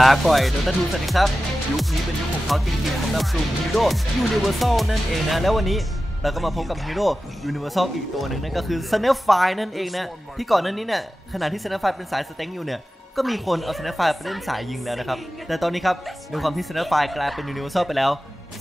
ลาก่อย Dota 2 สวัสดีครับ ยุคนี้เป็นยุคของเขาจริงๆสำหรับกลุ่มฮีโร่ universal นั่นเองนะ แล้ววันนี้เราก็มาพบกับฮีโร่ universal อีกตัวหนึ่งนั่นก็คือ Snapfire นั่นเองนะ ที่ก่อนหน้านี้เนี่ยขณะที่ Snapfire เป็นสาย strength อยู่เนี่ยก็มีคนเอา Snapfire ไปเล่นสายยิงแล้วนะครับ แต่ตอนนี้ครับด้วยความที่ Snapfire กลายเป็น universal ไปแล้ว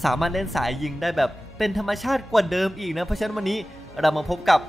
สามารถเล่นสายยิงได้แบบเป็นธรรมชาติกว่าเดิมอีกนะเพราะฉะนั้นวันนี้เรามาพบกับ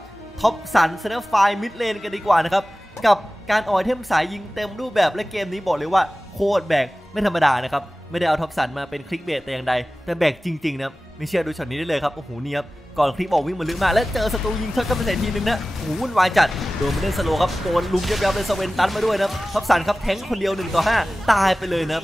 Topson Snapfire mid lane กันดีกว่านะครับกับการออยเทมสายยิงเต็มรูปแบบและเกมนี้บอกเลยว่า โคตรแบกไม่ธรรมดานะครับ ไม่ได้เอาท็อปสันมาเป็นคลิกเบสแต่อย่างใด แต่แบกจริงๆนะไม่เชื่อดูช็อตนี้ได้เลยครับ โอ้โหนี่ครับ ก่อนคลิปบอกวิ่งมาลึกมากแล้วเจอศัตรูยิงช็อตกันไปใส่ทีนึงนะโอ้โหวุ่นวายจัด โดนมาเล่นสโลครับ โดนลุมยับๆเลยสเวนตันมาด้วยนะท็อปสันครับแทงคนเดียว1ต่อ5ตายไปเลยนะ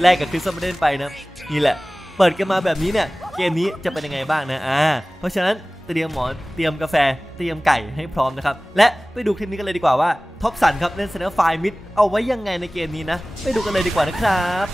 แลกกับคริสมาเล่นไปนะนี่แหละ เปิดกันมาแบบนี้เนี่ยเกมนี้จะเป็นยังไงบ้างนะอ่าเพราะฉะนั้น เตรียมหมอน เตรียมกาแฟ เตรียมไก่ให้พร้อมนะครับ และไปดูคลิปนี้กันเลยดีกว่าว่า Topson ครับเล่น Snapfire mid เอาไว้ยังไงในเกมนี้นะ ไปดูกันเลยดีกว่านะครับ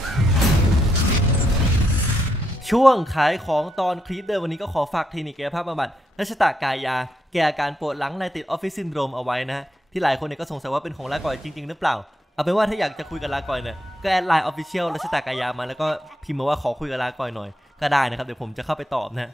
ช่วงขายของต้นคลิปเดิมวันนี้ก็ขอฝากคลินิกกายภาพบำบัดรัชตากายยา แก้อาการปวดหลังในติดออฟฟิศซินโดรมเอาไว้นะฮะที่หลายคนเนี่ยก็สงสัยว่าเป็นของลาก่อยจริง ๆ หรือเปล่าเอาเป็นว่าถ้าอยากจะคุยกับลาก่อยเนี่ยก็แอด LINE Official รัชตากายามาแล้วก็พิมพ์มาว่าขอคุยกับลาก่อยหน่อยก็ได้นะครับเดี๋ยวผมจะเข้าไปตอบนะ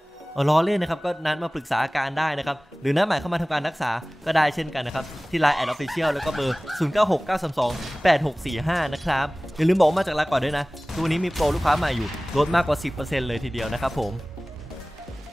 ล้อเล่นนะครับก็นัดมาปรึกษาอาการได้นะครับหรือนัดหมายเข้ามาทำการรักษาก็ได้เช่นกันนะครับที่ไลน์แอด Official แล้วก็เบอร์ 0969328645 นะครับอย่าลืมบอกมาจากลาก่อยด้วยนะตัวนี้มีโปรลูกค้าใหม่อยู่ลดมากกว่า 10%เลยทีเดียวนะครับผม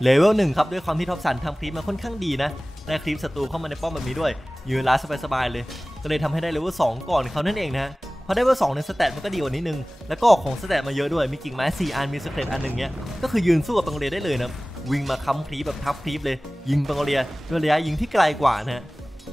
เลเวลหนึ่งครับด้วยความที่ Topson ทำ creep มาค่อนข้างดีนะได้ creep ศัตรูเข้ามาในป้อมแบบนี้ด้วย ยืนล้าสบายๆเลย ก็เลยทำให้ได้เลเวลสองก่อนเขานั่นเองนะพอได้เลเวลสองใน stat มันก็ดีกว่านิดนึง แล้วก็ของ stat มาเยอะด้วยมีกิ่งไม้4อันมี stat อันหนึ่งเนี้ยก็คือยืนสู้กับ Pangolier ได้เลยนะ วิ่งมาค้ำ creep แบบทับ creep เลย ยิง Pangolier ด้วยระยะยิงที่ไกลกว่านะฮะ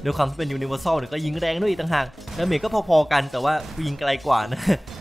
ด้วยความที่เป็น universal เนี่ยก็ยิงแรงด้วยอีกต่างหากแล้วเมจก็พอๆกันแต่ว่ากูยิงไกลกว่านะ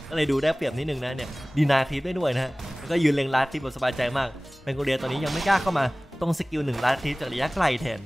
ก็เลยดูได้เปรียบนิดนึงนะเนี่ย deny creep ได้ด้วยนะฮะแล้วก็ยืนเล็ง last creep แบบสบายใจมาก Pangolier ตอนนี้ยังไม่กล้าเข้ามาตรงสกิลหนึ่ง last creep จากระยะไกลแทน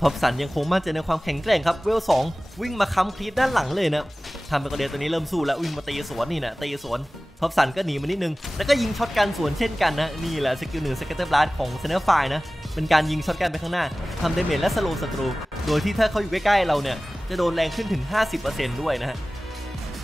Topson ยังคงมั่นใจในความแข็งแกร่งครับเวลสองวิ่งมาค้ำ creep ด้านหลังเลยนะทำ Pangolier ตัวนี้เริ่มสู้แล้ววิ่งมาตีสวนนี่นะตีสวน Topson ก็หนีมานิดนึง แล้วก็ยิง shotgun สวนเช่นกันนะ นี่แหละสกิลหนึ่ง Scatterblast ของ Snapfire นะ เป็นการยิง shotgun ไปข้างหน้าทำ damage และ slow ศัตรู โดยที่ถ้าเขาอยู่ใกล้ๆเราเนี่ย จะโดนแรงขึ้นถึง 50%ด้วยนะฮะ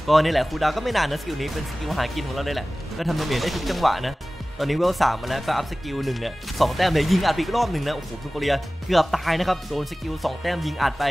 ก็นี่แหละ cooldown ก็ไม่นานนะสกิลนี้เป็นสกิลหากินของเราเลยแหละ ก็ทำ damage ได้ทุกจังหวะนะ ตอนนี้เวลสามมาแล้วก็อัพสกิลหนึ่งเนี่ยสองแต้มเลยยิงอัดอีกรอบหนึ่งนะ โอ้โหเป็นโกเรียเกือบตายนะครับ โดนสกิลสองแต้มยิงอัดไป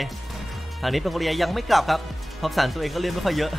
ทางนี้เป็นโกเรียยังไม่กลับครับ ท็อปสันตัวเองก็เล่นไม่ค่อยเยอะ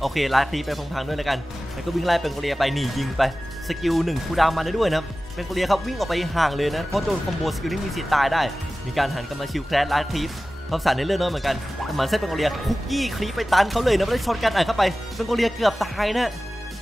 โอเคลาคลีไปพังๆด้วยแล้วกัน แล้วก็วิ่งไล่เป็นโกเรียไปหนียิงไป สกิลหนึ่งคูดาวน์มาได้ด้วยนะเป็นโกเรียครับวิ่งออกไปห่างเลยนะ เพราะโดนคอมโบสกิลนี้มีสิทธิ์ตายได้ มีการหันกลับมาชิลแคลสลาคลีฟท็อปสันในเรื่องน้อยเหมือนกันแต่หมันเส้นเป็นโกเรียคุกกี้คลีปไปตันเขาเลยนะไม่ได้ช็อตกันอ่านเข้าไปเป็นโกเรียเกือบตายนะ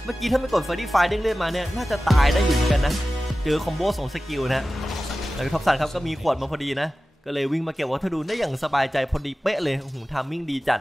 เมื่อกี้ถ้าไม่กด Faerie Fire เด้งเล่นมาเนี่ยน่าจะตายได้อยู่เหมือนกันนะเจอ combo สองสกิลนะแล้ว Topson ครับก็มีขวดมาพอดีนะก็เลยวิ่งมาเก็บวัตถุดูได้อย่างสบายใจพอดีเป๊ะเลยโอ้โห timing ดีจัด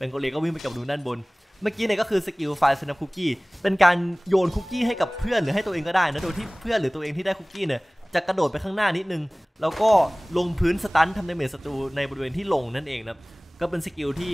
Pangolier ก็วิ่งไปกับดูด้านบน เมื่อกี้เนี่ยก็คือสกิล Firesnap Cookie เป็นการโยนคุกกี้ให้กับเพื่อนหรือให้ตัวเองก็ได้นะโดยที่เพื่อนหรือตัวเองที่ได้คุกกี้เนี่ยจะกระโดดไปข้างหน้านิดนึง แล้วก็ลงพื้น stun ทำ damage ศัตรูในบริเวณที่ลงนั่นเองนะก็เป็นสกิลที่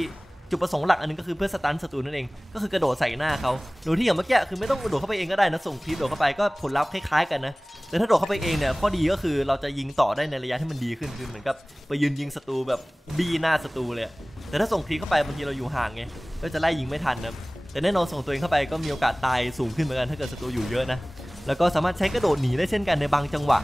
จุดประสงค์หลักอันนึงก็คือเพื่อสตันศัตรูนั่นเอง ก็คือกระโดดใส่หน้าเขาโดยที่อย่างเมื่อกี้คือไม่ต้องกระโดดเข้าไปเองก็ได้นะ ส่งคลิปโดดเข้าไปก็ผลลัพธ์คล้ายๆกันนะ แต่ถ้าโดดเข้าไปเองเนี่ยข้อดีก็คือเราจะยิงต่อได้ในระยะที่มันดีขึ้นคือเหมือนกับไปยืนยิงศัตรูแบบบีหน้าศัตรูเลย แต่ถ้าส่งคลิปเข้าไปบางทีเราอยู่ห่างไง ก็จะไล่ยิงไม่ทันนะ แต่แน่นอนส่งตัวเองเข้าไปก็มีโอกาสตายสูงขึ้นเหมือนกันถ้าเกิดศัตรูอยู่เยอะนะ แล้วก็สามารถใช้กระโดดหนีได้เช่นกันในบางจังหวะ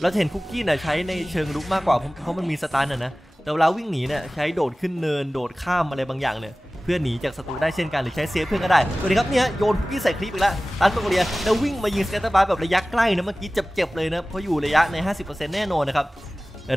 เราเห็นคุกกี้เนี่ยใช้ในเชิงลุกมากกว่าเพราะมันมีสตันนะ แต่เวลาวิ่งหนีเนี่ยใช้โดดขึ้นเนินโดดข้ามอะไรบางอย่างเนี่ยเพื่อหนีจากศัตรูได้เช่นกันหรือใช้เซฟเพื่อนก็ได้สวัสดีครับเนี่ยโยนคุกกี้ใส่คลิปอีกแล้วตันโปรเลียแล้ววิ่งมายิงสเกตเตอร์บาร์แบบระยะใกล้นะเมื่อกี้เจ็บๆเลยนะเพราะอยู่ระยะใน 50%แน่นอนนะครับ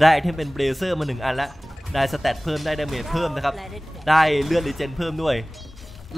ได้ไอเทมเป็นเบรเซอร์มาหนึ่งอันละได้สเตตเพิ่มได้ดาเมจเพิ่มนะครับได้เลือดรีเจนเพิ่มด้วย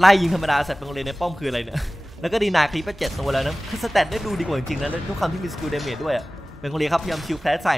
ไล่ยิงธรรมดาสัตว์เป็นโรงเรียนในป้อมคืออะไรเนี่ยแล้วก็ดีนาคลิปไปเจ็ดตัวแล้วนะคือสเตตได้ดูดีกว่าจริงๆนะแล้วทุกคำที่มีสกิลเดเมจด้วยPangolier ครับพยายาม Shield Crash ใส่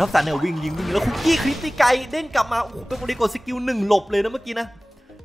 Topson เนี่ยวิ่งยิงวิ่งแล้วคุกกี้ creep ตีไกเด้งกลับมาโอ้โห Pangolier กดสกิลหนึ่งหลบเลยนะเมื่อกี้นะ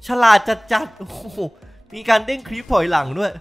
ฉลาดจัดจัดโอ้โหมีการเด้ง creep ถอยหลังด้วย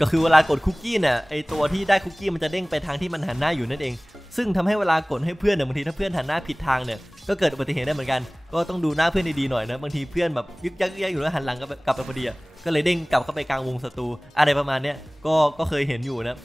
ก็คือเวลากดคุกกี้เนี่ยไอตัวที่ได้คุกกี้มันจะเด้งไปทางที่มันหันหน้าอยู่นั่นเอง ซึ่งทำให้เวลากดให้เพื่อนเนี่ยบางทีถ้าเพื่อนหันหน้าผิดทางเนี่ยก็เกิดอุบัติเหตุได้เหมือนกัน ก็ต้องดูหน้าเพื่อนดีๆหน่อยนะบางทีเพื่อนแบบยึกยักยึกยักอยู่แล้วหันหลังกลับไปกลับไปพอดีก็เลยเด้งกลับเข้าไปกลางวงศัตรูอะไรประมาณเนี้ยก็ก็เคยเห็นอยู่นะ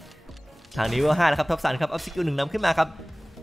ทางนี้เวลห้านะครับ Topson ครับอัพสกิลหนึ่งนำขึ้นมาครับ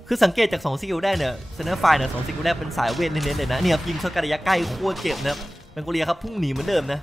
คือสังเกตจาก2สกิลแรกเนี่ย Snapfire เนี่ยสองสกิลแรกเป็นสายเวทเน้นๆเลยนะเนี่ยยิง shotgun ระยะใกล้โคตรเจ็บนะครับ Pangolier ครับพุ่งหนีเหมือนเดิมนะ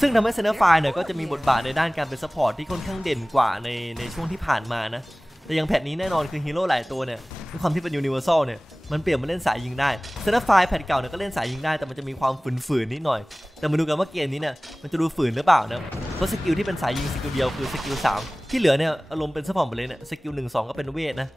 ซึ่งทำให้ Snapfire เนี่ยก็จะมีบทบาทในด้านการเป็น support ที่ค่อนข้างเด่นกว่าในในช่วงที่ผ่านมานะแต่ยัง patch นี้แน่นอนคือฮีโร่หลายตัวเนี่ยด้วยความที่เป็น universal เนี่ยมันเปลี่ยนมาเล่นสายยิงได้ Snapfire patch เก่าเนี่ยก็เล่นสายยิงได้แต่มันจะมีความฝืนๆนิดหน่อย แต่มาดูกันว่าเกมนี้เนี่ยมันจะดูฝืนหรือเปล่านะเพราะสกิลที่เป็นสายยิงสกิลเดียวคือสกิล3ที่เหลือเนี่ยอารมณ์เป็น support หมดเลยเนี่ยสกิล1 2ก็เป็นเวทนะ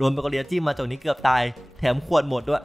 โดนแพงโกเลียจิ้มมาจนนี้เกือบตาย แถมขวดหมดด้วย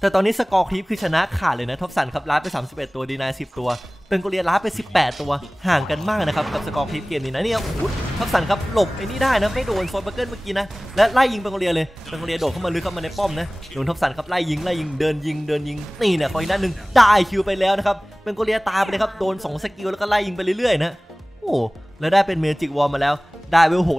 แต่ตอนนี้ score kill คือชนะขาดเลยนะท็อปสันครับล้าไป 31 ตัว deny 10 ตัว แพงโกเลีย last ไป 18 ตัว ห่างกันมากนะครับกับ score kill เกมนี้นะเนี่ยโอ้โหท็อปสันครับหลบไอ้นี่ได้นะไม่โดน Swashbuckle เมื่อกี้นะและไล่ยิงแพงโกเลียเลยแพงโกเลียโดดเข้ามาลึกเข้ามาในป้อมนะโดนท็อปสันครับไล่ยิงไล่ยิงเดินยิงเดินยิงนี่เนี่ยคอยนัดหนึ่งได้ kill ไปแล้วนะครับแพงโกเลียตายไปเลยครับโดนสองสกิลแล้วก็ไล่ยิงไปเรื่อยๆนะโอ้แล้วได้เป็น Magic Wand มาแล้วได้เวลหก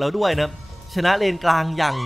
แล้วด้วยนะ ชนะเลนกลางอย่าง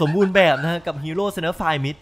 สมบูรณ์แบบนะกับฮีโร่สแนปไฟร์ mid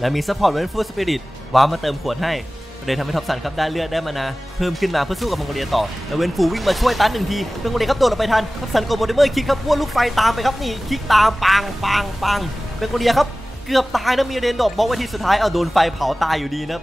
และมี support เวนจ์ฟูลสปิริตวาร์ปมาเติมขวดให้ประเด็นทำให้ท็อปสันครับได้เลือดได้ mana เพิ่มขึ้นมาเพื่อสู้กับแพงโกเลียต่อแล้วเวนจ์ฟูลวิ่งมาช่วยตันหนึ่งทีแพงโกเลียครับโดดออกไปทันท็อปสันกด Mortimer Kisses ครับบ้วนลูกไฟตามไปครับนี่ kiss ตามปังปังปังแพงโกเลียครับเกือบตายนะมีเรนดอกบล็อกไว้ที่สุดท้ายเอาโดนไฟเผาตายอยู่ดีนะ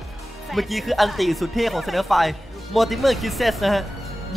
เมื่อกี้คืออัลติสุดเท่ของสแนปไฟร์ Mortimer Kisses นะฮะ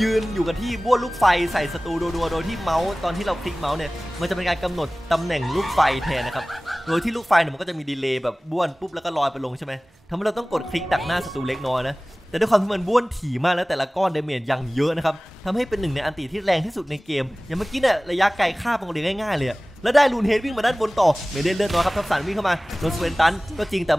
ยืนอยู่กับที่บ้วนลูกไฟใส่ศัตรูรัวๆโดยที่เมาส์ตอนที่เราคลิกเมาส์เนี่ยมันจะเป็นการกำหนดตำแหน่งลูกไฟแทนนะครับโดยที่ลูกไฟเนี่ยมันก็จะมี delay แบบบ้วนปุ๊บแล้วก็ลอยไปลงใช่ไหมทำให้เราต้องกดคลิกดักหน้าศัตรูเล็กน้อยนะแต่ด้วยความที่มันบ้วนถี่มากแล้วแต่ละก้อน damage ยังเยอะนะครับทำให้เป็นหนึ่งในอัลติที่แรงที่สุดในเกม อย่างเมื่อกี้เนี่ยระยะไกลฆ่าแพงโกเลียง่ายๆเลยอะ แล้วได้ rune haste วิ่งมาด้านบนต่อเมเดนเลือดน้อยครับท็อปสันวิ่งเข้ามาโดนสเวนตันก็จริงแต่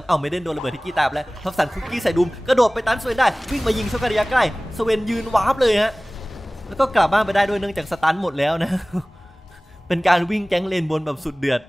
เอาเมเดนโดนระเบิดเทคกี้ตายแล้วท็อปสันคุกกี้ใส่ดูมกระโดดไปตันสเวนได้วิ่งมายิงช็อกระยะใกล้สเวนยืนวาร์ปเลยฮะแล้วก็กลับบ้านไปได้ด้วยเนื่องจาก stun หมดแล้วนะเป็นการวิ่ง gank lane บนแบบสุดเดือด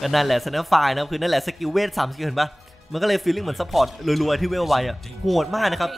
ก็นั่นแหละสแนปไฟร์นะคือนั่นแหละสกิลเวทสามสกิลเห็นปะมันก็เลย feeling เหมือน support รัวๆที่เวลไวอะโหดมากนะครับ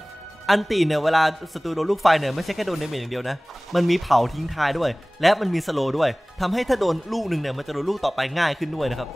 อัลติเนี่ยเวลาศัตรูโดนลูกไฟเนี่ยไม่ใช่แค่โดน damage อย่างเดียวนะ มันมีเผาทิ้งท้ายด้วย และมันมี slow ด้วยทำให้ถ้าโดนลูกหนึ่งเนี่ยมันจะโดนลูกต่อไปง่ายขึ้นด้วยนะครับ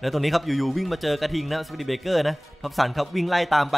แล้วตรงนี้ครับอยู่ๆวิ่งมาเจอกระทิงนะสปิริตเบรกเกอร์นะท็อปสันครับวิ่งไล่ตามไป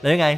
แล้วยังไง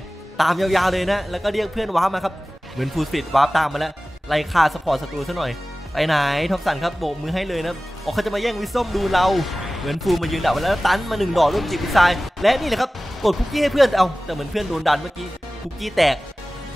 ตามยาวๆเลยนะ แล้วก็เรียกเพื่อนวาร์ปมาครับเวนจ์ฟูลสปิริตวาร์ปตามมาแล้วไล่ฆ่า support ศัตรูซะหน่อยไปไหนท็อปสันครับโบกมือให้เลยนะโอ้เขาจะมาแย่ง wisdom rune เรา เวนจ์ฟูลมายืนดักไว้แล้วตันมาหนึ่งดอกร่วมจิบพิซายและนี่แหละครับกดคุกกี้ให้เพื่อนเอาแต่เหมือนเพื่อนโดนดันเมื่อกี้ คุกกี้แตก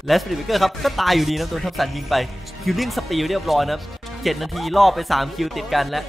และสปิริตเบรกเกอร์ครับก็ตายอยู่ดีนะโดนท็อปสันยิงไป killing spree เรียบร้อยนะ7นาทีล่อไป 3 kill ติดกันและ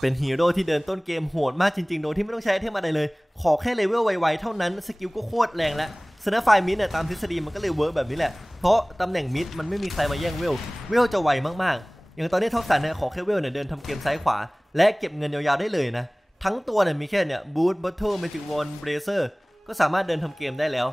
เป็นฮีโร่ที่เดินต้นเกมโหดมากจริงๆ โดยที่ไม่ต้องใช้ item อะไรเลย ขอแค่เลเวลไวๆเท่านั้น สกิลก็โคตรแรงแล้วสแนปไฟร์ mid เนี่ยตามทฤษฎีมันก็เลย work แบบนี้แหละ เพราะตำแหน่ง mid มันไม่มีใครมาแย่งเวล เวลจะไวมากๆ อย่างตอนนี้ท็อปสันเนี่ยขอแค่เวลเนี่ยเดินทำเกมซ้ายขวา และเก็บเงินยาวๆได้เลยนะ ทั้งตัวเนี่ยมีแค่เนี่ย boot bottle Magic Wand Bracerก็สามารถเดินทำเกมได้แล้ว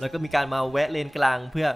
แล้วก็มีการมาแวะเลนกลางเพื่อ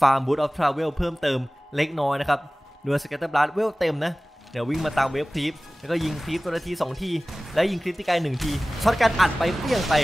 ฟาร์ม Boots of Travel เพิ่มเติมเล็กน้อยนะครับดู Scatterblast เวลเต็มนะเดี๋ยววิ่งมาตาม wave creep แล้วก็ยิง creep ตัวละทีสองที แล้วยิง creep ที่ไกลหนึ่งที shotgun อัดไปเปรี้ยงไป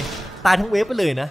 ตายทั้ง wave ไปเลยนะ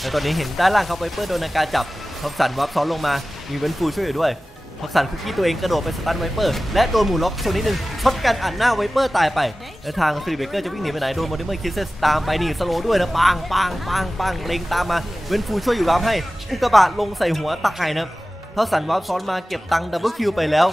แล้วตอนนี้เห็นด้านล่างเขาไปเปิดโดนนาการจับท็อปสันวาร์ปซ้อนลงมามีเวนจ์ฟูลช่วยอยู่ด้วย ท็อปสันคุกกี้ตัวเองกระโดดไป stun ไวเปอร์ และโดนหมู่ล็อกโซนนิดนึง shotgun อัดหน้าไวเปอร์ตายไป แล้วทางสปิริตเบรกเกอร์จะวิ่งหนีไปไหน โดน Mortimer Kisses ตามไปนี่ slow ด้วยนะปังปังปังปังเล็งตามมาเวนจ์ฟูลช่วยอยู่รับให้อุกกาบาตลงใส่หัวตายนะท็อปสันวาร์ปซ้อนมาเก็บตังค์ double kill ไปแล้ว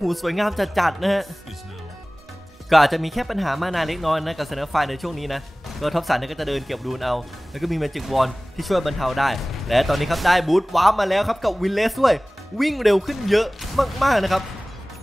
หูสวยงามจัดๆนะฮะก็อาจจะมีแค่ปัญหา mana เล็กน้อยนะกับเซนเนอร์ไฟในช่วงนี้นะก็ท็อปสันเนี่ยก็จะเดินเก็บ rune เอา แล้วก็มี Magic Wand ที่ช่วยบรรเทาได้ และตอนนี้ครับได้บูทวาร์ปมาแล้วครับกับ Wind Lace ด้วย วิ่งเร็วขึ้นเยอะมากๆนะครับ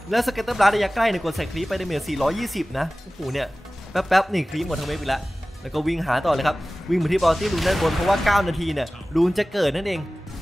และ Scatterblast ระยะใกล้ในกดใส่ creep ไป damage 420 นะโอ้โหเนี่ยแป๊บๆนี่ creep หมดทั้ง wave อีกแล้วแล้วก็วิ่งหาต่อเลยครับ วิ่งมาที่บอลที่ rune ด้านบนเพราะว่า 9 นาทีเนี่ย rune จะเกิดนั่นเอง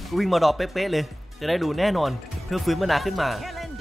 ก็วิ่งมา drop เป๊ะๆเลย จะได้ rune แน่นอน เพื่อฟื้น mana ขึ้นมา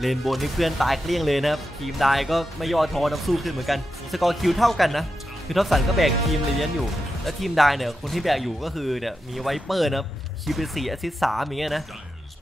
เลนบนนี่เพื่อนตายเกลี้ยงเลยนะครับ ทีมไดร์ก็ไม่ย่อท้อนับสู้ขึ้นเหมือนกัน score kill เท่ากันนะคือท็อปสันก็แบกทีมเรเดียนต์อยู่ แล้วทีมไดร์เนี่ยคนที่แบกอยู่ก็คือเนี่ยมีไวเปอร์นะครับคิวเป็นสี่แอสซิสสามอย่างเงี้ยนะ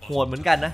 โหดเหมือนกันนะ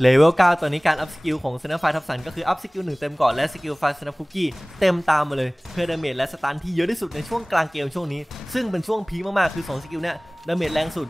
เลเวล 9 ตอนนี้การอัพสกิลของสแนปไฟร์ท็อปสันก็คืออัพสกิล1เต็มก่อนและสกิล Firesnap Cookie เต็มตามมาเลย เพื่อ damage และ stun ที่เยอะที่สุดในช่วงกลางเกมช่วงนี้ ซึ่งเป็นช่วง peak มากๆ คือ 2 สกิลเนี่ย damage แรงสุด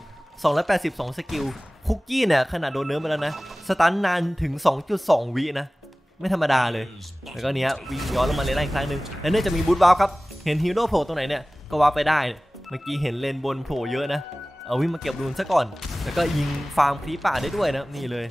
282 สกิล คุกกี้เนี่ยขนาดโดนเนื้อมาแล้วนะ stun นานถึง 2.2 วินะ ไม่ธรรมดาเลย แล้วก็เนี้ยวิ่งย้อนลงมาเลนล่างอีกครั้งหนึ่งและเนื่องจากมีบูทวาร์ปครับเห็นฮีโร่โผล่ตรงไหนเนี่ยก็วาไปได้เมื่อกี้เห็นเลนบนโผล่เยอะนะ เอาวิ่งมาเก็บรูนซะก่อน แล้วก็ยิงฟาร์มคลีป่าได้ด้วยนะนี่เลย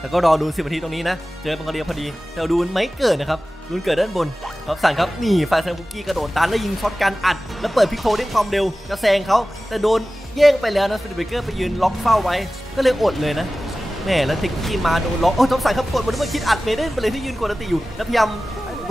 แล้วก็รอดู10นาทีตรงนี้นะ เจอบังกะเรียพอดีแต่ดูนไม่เกิดนะครับดูนเกิดด้านบนรับสั่นครับนี่ไฟแซงคุกกี้กระโดดตันแล้วยิงช็อตกันอัด แล้วเปิดพิกโทเด้งความเร็วจะแซงเขาแต่โดนแย่งไปแล้วนะสปีดเบรกเกอร์ไปยืนล็อกเฝ้าไว้ ก็เลยอดเลยนะแม่แล้วทิกกี้มาโดนล็อกโอ้ท็อปสันครับกดมันเมื่อคิดอัดเมเดนไปเลยที่ยืนกดอันติอยู่แล้วพยายาม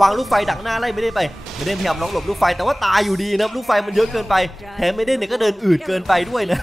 วางลูกไฟดักหน้าไล่ไม่ได้ไปเมเดนพยายามล็อกหลบลูกไฟแต่ว่าตายอยู่ดีนะลูกไฟมันเยอะเกินไปแถมเมเดนเนี่ยก็เดินอืดเกินไปด้วยนะ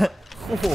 โอ้โห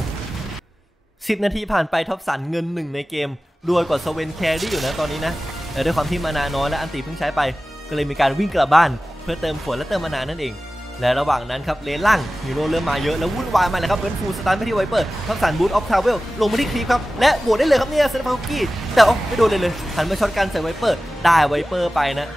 สิบนาทีผ่านไปท็อปสันเงินหนึ่งในเกมรวยกว่าสเวน carry อยู่นะตอนนี้นะแต่ด้วยความที่ mana น้อยและอัลติเพิ่งใช้ไป ก็เลยมีการวิ่งกลับบ้าน เพื่อเติมฝนและเติม mana นั่นเอง และระหว่างนั้นครับเลนล่างฮีโร่เริ่มมาเยอะแล้ววุ่นวายมาเลยครับเวนจ์ฟูล stun ไปที่ไวเปอร์ท็อปสัน Boots of Travel ลงมาที่ creep ครับและบวกได้เลยครับเนี่ย Firesnap Cookieแต่อ๋อไม่โดนเลยเลยหันมา shotgun ใส่ Viper ได้ Viper ไปนะ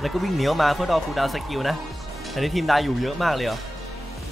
แล้วก็วิ่งเหนียวมาเพื่อรอฟูดาวสกิลนะแต่ในทีมได้อยู่เยอะมากเลยเหรอ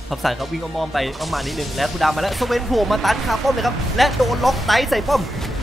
Topson เขาวิ่งอ้อมๆไปอ้อมมานิดนึง แล้ว cooldown มาแล้ว Sven โผล่มาสตันคาป้อมเลยครับ และโดนล็อกไตใส่ป้อม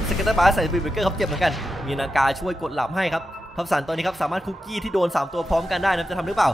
Scatterblast ใส่ Spirit Breaker ครับเจ็บเหมือนกัน มี Naga ช่วยกดหลับให้ครับ Topson ตอนนี้ครับสามารถคุกกี้ที่โดน 3 ตัวพร้อมกันได้นะจะทำหรือเปล่า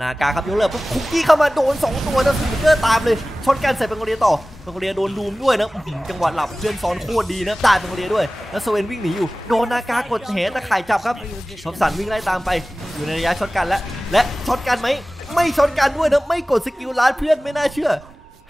Naga ครับยกเลิกปุ๊บคุกกี้เข้ามาโดน 2 ตัวนะ Spirit Breaker ตามเลย shotgun ใส่ Pangolier ต่อPangolier โดน Doom ด้วยนะจังหวะหลับเพื่อนซ้อนโคตรดีนะตาย Pangolier ด้วยแล้ว Sven วิ่งหนีอยู่โดน Naga กดเหตะข่ายจับครับ Topson วิ่งไล่ตามไปอยู่ในระยะ shotgun แล้วและ shotgun ไหมไม่ shotgun ด้วยนะไม่กดสกิลล้านเพื่อนไม่น่าเชื่อ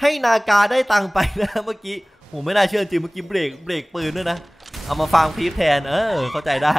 ให้ Naga ได้ตังไปนะเมื่อกี้โหไม่น่าเชื่อจริงเมื่อกี้เบรกเบรกปืนด้วยนะเอามาฟาร์ม creep แทนเออเข้าใจได้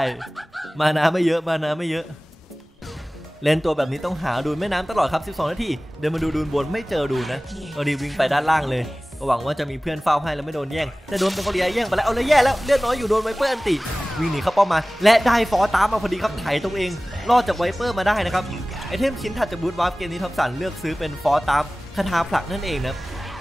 mana ไม่เยอะ mana ไม่เยอะ เล่นตัวแบบนี้ต้องหา rune แม่น้ำตลอดครับ 12 นาที เดินมาดูดูนบนไม่เจอดูนะก็ดีวิ่งไปด้านล่างเลยก็หวังว่าจะมีเพื่อนเฝ้าให้แล้วไม่โดนแย่ง แต่โดน Pangolier แย่งไปแล้ว เอาเลยแย่แล้วเลือดน้อยอยู่โดน Viper ulti วิ่งหนีเข้าป้อมมา และได้ Force Staff มาพอดีครับไถตัวเอง รอดจาก Viper มาได้นะครับ ไอเทมชิ้นถัดจากบูทวาร์ปเกมนี้ Topson เลือกซื้อเป็น Force Staff คาถาผลักนั่นเองนะ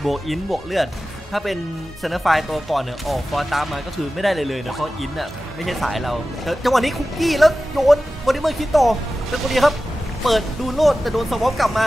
บวก int บวกเลือด ถ้าเป็น Snapfire ตัวก่อนเนี่ยออก Force Staff มาก็คือไม่ได้เลยเลยนะเพราะ int อะไม่ใช่สายเราแต่จังหวะนี้คุกกี้แล้วโยนMortimer Kisses ต่อ Pangolier ครับ เปิด rune โล่แต่โดน swap กลับมา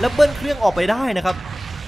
แล้วเบิ้ลเครื่องออกไปได้นะครับ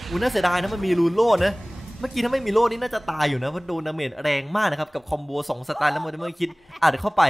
อูน่าเสียดายนะมันมี rune โล่นะเมื่อกี้ถ้าไม่มีโล่นี่น่าจะตายอยู่นะเพราะโดน damage แรงมากนะครับกับคอมโบ2สไตล์แล้ว Mortimer Kisses อัดเข้าไป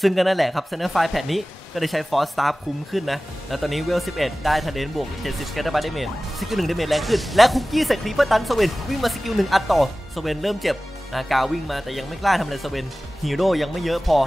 ซึ่งก็นั่นแหละครับ Snapfire patch นี้ก็ได้ใช้ Force Staff คุ้มขึ้นนะ แล้วตอนนี้ level 11 ได้ talent บวก 70 Scatterblast damage สกิลหนึ่ง damage แรงขึ้น และคุกกี้เสร็จคลีเปอร์สตัน Sven วิ่งมาสกิลหนึ่งอัดต่อ Sven เริ่มเจ็บNaga วิ่งมาแต่ยังไม่กล้าทำอะไร Sven ฮีโร่ยังไม่เยอะพอ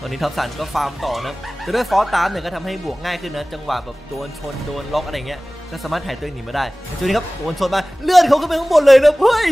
ตอนนี้ Topson ก็ฟาร์มต่อนะแต่ด้วย Force Staff เนี่ยก็ทำให้บวกง่ายขึ้นนะ จังหวะแบบโดนชนโดนล็อกอะไรเงี้ย ก็สามารถถ่ายตัวเองหนีมาได้แต่จุดนี้ครับโดนชนมาเลื่อนเขาขึ้นไปข้างบนเลยนะเฮ้ย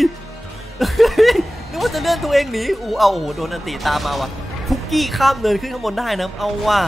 นึกว่าจะเลื่อนตัวเองหนีอู้เอาโอ้โหโดน ulti ตามมาว่ะคุกกี้ข้ามเนินขึ้นข้างบนได้นะเอาว่า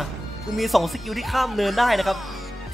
กูมี 2 สกิลที่ข้ามเนินได้นะครับ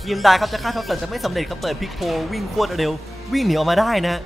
ทีมได้ครับจะฆ่า Topson จะไม่สำเร็จครับเปิดพิกโพวิ่งโคตรเร็ว วิ่งหนีออกมาได้นะ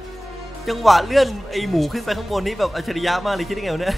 จังหวะเลื่อนไอหมูขึ้นไปข้างบนนี้แบบอัจฉริยะมากเลยคิดได้ไงเนี่ย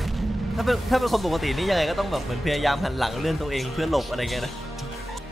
ถ้าเป็นถ้าเป็นคนปกตินี่ยังไงก็ต้องแบบเหมือนพยายามหันหลังเลื่อนตัวเองเพื่อหลบอะไรเงี้ยนะ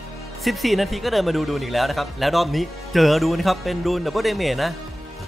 14 นาทีก็เดินมาดู rune อีกแล้วนะครับ แล้วรอบนี้เจอ rune นะครับ เป็น rune double damage นะ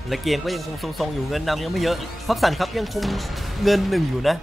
และเกมก็ยังคงทรงๆอยู่เงินนำยังไม่เยอะ Topson ครับยังคงเงินหนึ่งอยู่นะ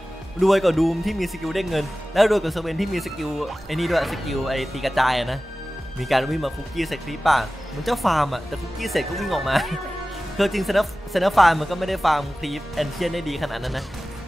รวยกว่า Doom ที่มีสกิลได้เงิน แล้วรวยกว่า Sven ที่มีสกิลไอ้นี่ด้วยสกิลไอ้ตีกระจายนะ มีการวิ่งมาคุกกี้เสร็จ creep ป่าเหมือนเจ้าฟาร์มอะแต่คุกกี้เสร็จก็วิ่งออกมาคือจริง Snap Snapfire มันก็ไม่ได้ฟาร์ม creep ancient ได้ดีขนาดนั้นนะ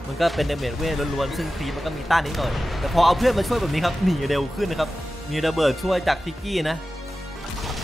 มันก็เป็น damage เวทล้วนๆซึ่ง creep มันก็มีต้านนิดหน่อย แต่พอเอาเพื่อนมาช่วยแบบนี้ครับหนีเร็วขึ้นนะครับ มีระเบิดช่วยจาก Techies นะ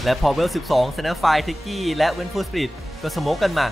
และพอ level 12 Snapfire Techies และ Vengeful Spirit ก็ smoke กันมา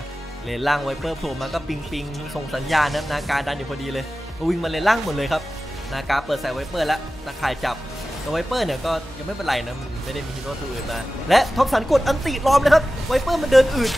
เลนล่าง Viper โผล่มาก็ ping ping ส่งสัญญาณนะ Naga ดันอยู่พอดีเลยก็วิ่งมาเลนล่างหมดเลยครับ นาการเปิดใส่ไวเปอร์แล้วตะข่ายจับแต่ไวเปอร์เนี่ยก็ยังไม่เป็นไรนะมันไม่ได้มีฮีโร่ตัวอื่นมาและท็อปสันกดอันติล้อมเลยครับไวเปอร์มันเดินอืด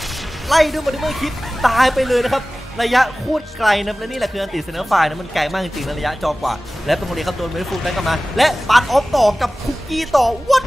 ไล่ด้วยมอนิเมอร์คิดตายไปเลยนะครับ ระยะคตรไกลนะและนี่แหละคืออันติเซนเนอร์ไฟนะมันไกลมากจริงๆนะระยะจอกว่า และเป็นคนเดียครับโดนเมดฟูลแบงกลับมา และปาดออฟต่อกับคุกกี้ต่อวัด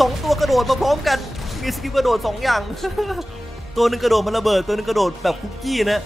สองตัวกระโดดมาพร้อมกันมีสกิลกระโดดสองอย่าง ตัวหนึงกระโดดมันระเบิด ตัวหนึงกระโดดแบบคุกกี้นะ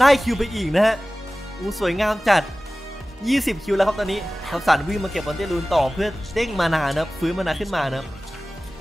ได้ kill ไปอีกนะฮะอู้สวยงามจัด 20 kill แล้วครับตอนนี้ Topson วิ่งมาเก็บ bottle rune ต่อเพื่อเด้ง mana นะฟื้น mana ขึ้นมานะ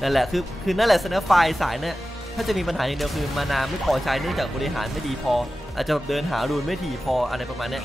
นั่นแหละคือคือนั่นแหละ Snapfire สายเนี่ย ถ้าจะมีปัญหาอย่างเดียวคือ mana ไม่พอใช้เนื่องจากบริหารไม่ดีพอ อาจจะแบบเดินหา rune ไม่ถี่พออะไรประมาณนี้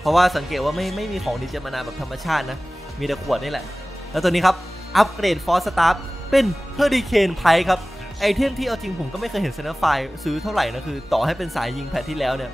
เพราะว่าสังเกตว่าไม่ไม่มีของ regen mana แบบธรรมชาตินะ มีแต่ขวดนี่แหละ แล้วตัวนี้ครับอัปเกรด Force Staff เป็น Hurricane Pike ครับไอเทมที่เอาจริงผมก็ไม่เคยเห็น Snapfire ซื้อเท่าไหร่นะคือ ต่อให้เป็นสายยิง patch ที่แล้วเนี่ย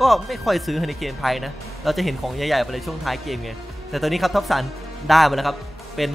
ก็ไม่ค่อยซื้อ Hurricane Pike นะ เราจะเห็นของใหญ่ๆไปในช่วงท้ายเกมไงแต่ตัวนี้ครับ Topson ได้มาแล้วครับเป็น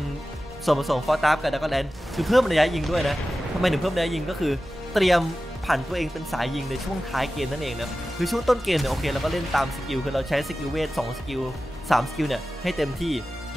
ส่วนผสม Force Staff กับ Dragon Lance คือเพิ่มระยะยิงด้วยนะ ทำไมถึงเพิ่มระยะยิงก็คือเตรียมผันตัวเองเป็นสายยิงในช่วงท้ายเกมนั่นเองนะคือช่วงต้นเกมเนี่ยโอเคเราก็เล่นตามสกิลคือเราใช้สกิลเวท2สกิล3สกิลเนี่ยให้เต็มที่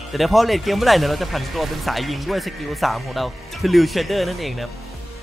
แต่เดี๋ยวพอ late game เมื่อไหร่เนี่ยเราจะผันตัวเป็นสายยิงด้วยสกิล3ของเราคือ Lil' Shredder นั่นเองนะ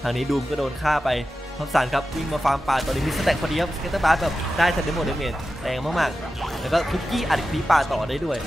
ทางนี้ Doom ก็โดนฆ่าไป Topson ครับวิ่งมาฟาร์มป่าตอนนี้มี stack พอดีครับ Scatterblast แบบได้ talent โหมด damage แรงมากๆ แล้วก็คุกกี้อัด creep ป่าต่อได้ด้วย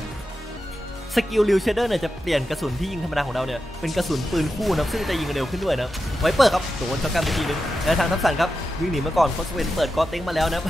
สกิล Lil' Shredder เนี่ยจะเปลี่ยนกระสุนที่ยิงธรรมดาของเราเนี่ยเป็นกระสุนปืนคู่นะซึ่งจะยิงเร็วขึ้นด้วยนะ Viper ครับโดน shotgun ไปทีนึงและทาง Topson ครับวิ่งหนีมาก่อนเพราะ Sven เปิด God's Strength มาแล้วนะ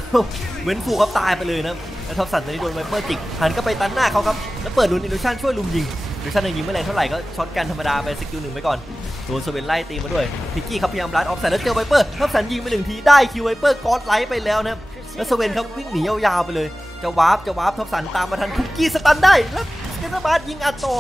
Vengeful ครับตายไปเลยนะแล้ว Topson ตอนนี้โดน Viper จิกหันก็ไปตันหน้าเขาครับแล้วเปิด rune illusion ช่วยรุมยิง illusion ยิงไม่แรงเท่าไหร่ก็ shotgun ธรรมดาไปสกิลหนึ่งไปก่อนโดน Sven ไล่ตีมาด้วยพิกกี้ครับพยายาม Blast Off ใส่แล้วเจอ Viper Topson ยิงไปหนึ่งทีได้ kill Viper godlike ไปแล้วนะแล้ว Sven ครับวิ่งหนียาวๆไปเลย จะวาร์ปจะวาร์ป Topson ตามมาทันคุกกี้สตันได้แล้ว Scatterblast ยิงอัดต่อ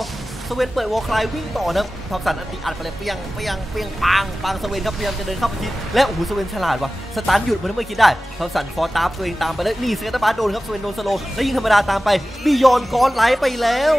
Sven เปิด Warcry วิ่งต่อนะ Topson ulti อัดไปเลยเปียงเปียงเปียงปังปัง Sven ครับพยายามจะเดินเข้าไปชิดและโอ้โห Sven ฉลาดว่ะสตันหยุดมันไม่คิดได้ Topson Force Staff ตัวเองตามไปแล้วนี่ Scatterblast โดนครับ Sven โดน slow แล้วยิงธรรมดาตามไปbeyond godlike ไปแล้ว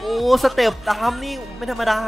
โอ้สเต็ปตามนี่ไม่ธรรมดา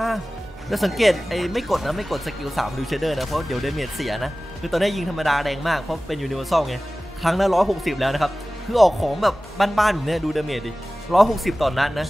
แล้วสังเกตไอ้ไม่กดนะไม่กด skill 3 Lil' Shredder นะเพราะเดี๋ยว damage เสียนะคือตอนนี้ยิงธรรมดาแรงมากเพราะเป็น universal ไงครั้งละ160 แล้วนะครับคือออกของแบบบ้านๆแบบเนี้ยดู damage ดิ 160 ต่อนัดนะ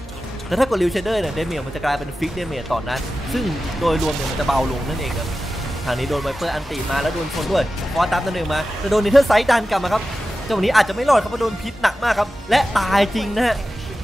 แต่ถ้ากด Lil' Shredder เนี่ย damage มันจะกลายเป็น fix damage ต่อนัด ซึ่งโดยรวมเนี่ยมันจะเบาลงนั่นเองครับทางนี้โดน Viper ulti มาแล้วโดนชนด้วย Force Staff นั่นเองมาแต่โดน Nether Strike ดันกลับมาครับจังหวะนี้อาจจะไม่รอดครับเพราะโดนพิษหนักมากครับ และตายจริงนะฮะ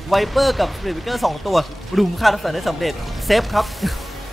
Viper กับ Spirit Breaker สองตัวรุมฆ่าทักษะได้สำเร็จเซฟครับ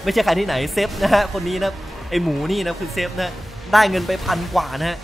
ไม่ใช่ใครที่ไหนเซฟนะฮะคนนี้นะไอหมูนี่นะคือเซฟนะได้เงินไปพันกว่านะฮะ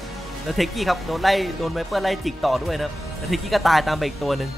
แล้ว Techies ครับโดนไล่โดน Viper ไล่จิกต่อด้วยนะแล้ว Techies ก็ตายตามไปอีกตัวหนึ่ง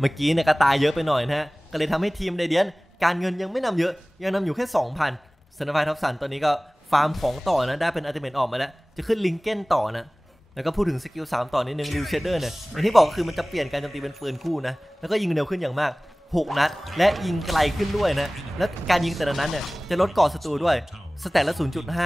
เมื่อกี้เนี่ยก็ตายเยอะไปหน่อยนะฮะ ก็เลยทำให้ทีม Radiant การเงินยังไม่นำเยอะ ยังนำอยู่แค่ 2,000 Snapfire Topson ตอนนี้ก็ฟาร์มของต่อนะ ได้เป็น Ultimate Orb มาแล้ว จะขึ้น Linken ต่อนะ แล้วก็พูดถึง skill 3ต่อนิดนึง Lil' Shredder เนี่ยอย่างที่บอกคือมันจะเปลี่ยนการโจมตีเป็นปืนคู่นะ แล้วก็ยิงเร็วขึ้นอย่างมาก 6 นัด และยิงไกลขึ้นด้วยนะ และการยิงแต่ละนัดเนี่ยจะลดเกราะศัตรูด้วย stack ละ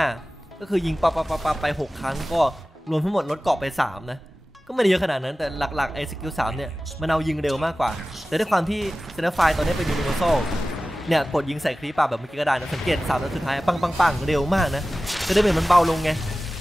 0.5 ก็คือยิงปะปะปะปะไป 6 ครั้งก็รวมทั้งหมดลดเกราะไป 3 นะ ก็ไม่ได้เยอะขนาดนั้นแต่หลักๆไอ้ skill 3เนี่ยมันเอายิงเร็วมากกว่า แต่ด้วยความที่ Snapfire ตอนนี้เป็น universalเนี่ยกดยิงใส่ creep ป่าแบบเมื่อกี้ก็ได้นะสังเกต3นัดสุดท้ายปังปังปังเร็วมากนะแต่ damage มันเบาลงไง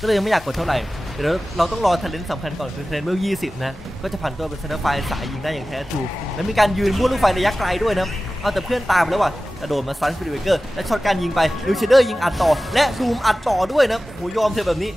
ก็เลยยังไม่อยากกดเท่าไหร่เดี๋ยวเราต้องรอ talent สำคัญก่อนคือ talent เวล 20นะก็จะผันตัวเป็น Snapfire สายยิงได้อย่างแท้ true แล้วมีการยืนบ้วนลูกไฟระยะไกลด้วยนะเอาแต่เพื่อนตามไปแล้วว่ะกระโดดมาชน Spirit Breaker และ shotgun ยิงไป Lil' Shredder ยิงอัดต่อ และ Doom อัดต่อด้วยนะโอ้โหยอมเธอแบบนี้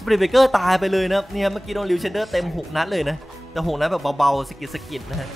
Spirit Breaker ตายไปเลยนะเนี่ยเมื่อกี้โดน Lil' Shredder เต็ม 6 นัดเลยนะ แต่6นัดแบบเบาๆสะกิดสะกิดนะฮะ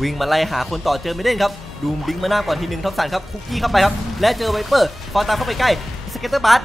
วิ่งมาไล่หาคนต่อเจอไม่เด่นครับดูมบิงมาหน้าก่อนทีหนึ่งท็อปสันครับคุกกี้เข้าไปครับ และเจอไวเปอร์ฟอตามเข้าไปใกล้สเก็ตเตอร์บัส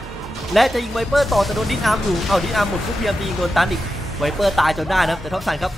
และจะยิงไวเปอร์ต่อจะโดนดิสอาร์มอยู่เอาดิสอาร์มหมดทุกเพียงตียิงโดนตันอีกไวเปอร์ตายจนได้นะแต่ท็อปสันครับ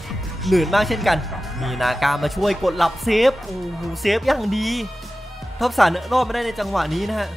เหนื่อนมากเช่นกัน มีนาการมาช่วยกดหลับเซฟโอ้โหเซฟอย่างดีท็อปสันรอดไมาได้ในจังหวะนี้นะฮะ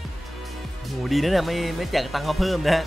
โอ้โหดีนะเนี่ยไม่ไม่แจกตังค์เขาเพิ่มนะฮะ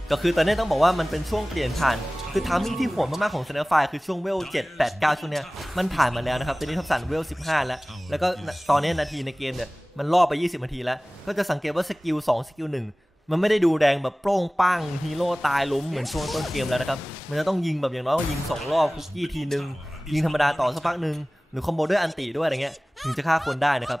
ก็คือตอนนี้ต้องบอกว่ามันเป็นช่วงเปลี่ยนผ่าน คือ timing ที่โหดมากๆของ Snapfire คือช่วงเวล7 8 9 ช่วงเนี้ยมันผ่านมาแล้วนะครับตอนนี้ Topson เวล 15 แล้ว แล้วก็ตอนนี้นาทีในเกมเนี่ยมันล่อไป 20 นาทีแล้ว ก็จะสังเกตว่า skill 2 skill 1มันไม่ได้ดูแรงแบบโปร่งปังฮีโร่ตายล้มเหมือนช่วงต้นเกมแล้วนะครับมันจะต้องยิงแบบอย่างน้อยก็ยิง 2 รอบคุกกี้ทีนึงยิงธรรมดาต่อสักพักหนึ่งหรือคอมโบด้วย ulti ด้วยอะไรเงี้ยถึงจะฆ่าคนได้นะครับ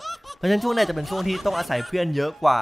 เพราะฉะนั้นช่วงนี้จะเป็นช่วงที่ต้องอาศัยเพื่อนเยอะกว่า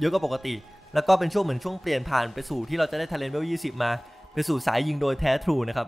เยอะกว่าปกติ แล้วก็เป็นช่วงเหมือนช่วงเปลี่ยนผ่านไปสู่ที่เราจะได้ท a เลนเวล20 มา ไปสู่สายยิงโดยแท้ true นะครับ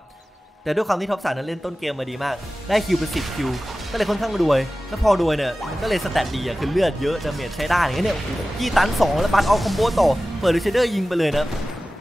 แต่ด้วยความที่ Topson นั้นเล่นต้นเกมมาดีมาก ได้คิวเป็น10คิว ก็เลยค่อนข้างรวย แล้วพอรวยเนี่ย มันก็เลย stat ดีอะคือเลือดเยอะ damage ใช้ได้อย่างเงี้ยเนี่ยโอ้โหคุกกี้ stun 2 แล้ว blast เอาคอมโบต่อ เปิด Lil' Shredder ยิงไปเลยนะ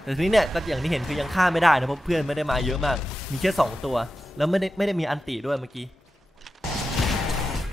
แต่ทีนี้เนี่ยก็อย่างที่เห็นคือยังฆ่าไม่ได้นะเพราะเพื่อนไม่ได้มาเยอะมาก มีแค่ 2 ตัว แล้วไม่ได้ไม่ได้มี ulti ด้วยเมื่อกี้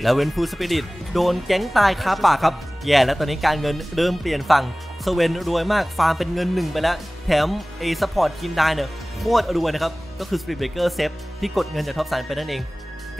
แล้ว Vengeful Spiritโดน gank ตายคาปากครับ แย่แล้วตอนนี้การเงินเริ่มเปลี่ยนฝั่ง Sven รวยมากฟาร์มเป็นเงินหนึ่งไปแล้ว แถมไอ้ support ทีม Dire เนี่ยโคตรรวยนะครับ ก็คือ Spirit Breaker เซฟที่กดเงินจาก Topson ไปนั่นเอง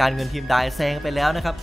การเงินทีม Dire แซงไปแล้วนะครับ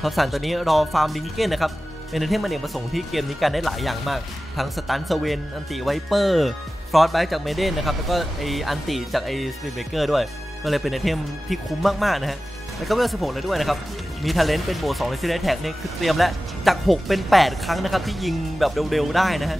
Topson ตัวนี้รอฟาร์ม Linken นะครับเป็น item อเนกประสงค์ที่เกมนี้กันได้หลายอย่างมาก ทั้ง stun Sven ulti Viper Frostbite จาก Maiden นะครับแล้วก็ไอ ulti จากไอ Spirit Breaker ด้วย ก็เลยเป็น itemที่คุ้มมากๆนะฮะแล้วก็เวล16เลยด้วยนะครับ มีท ALENT เป็นโบ2ในซีรีส์แท็กเนี่ยคือเตรียมแล้วจาก 6 เป็น 8 ครั้งนะครับ ที่ยิงแบบเร็วๆได้นะฮะ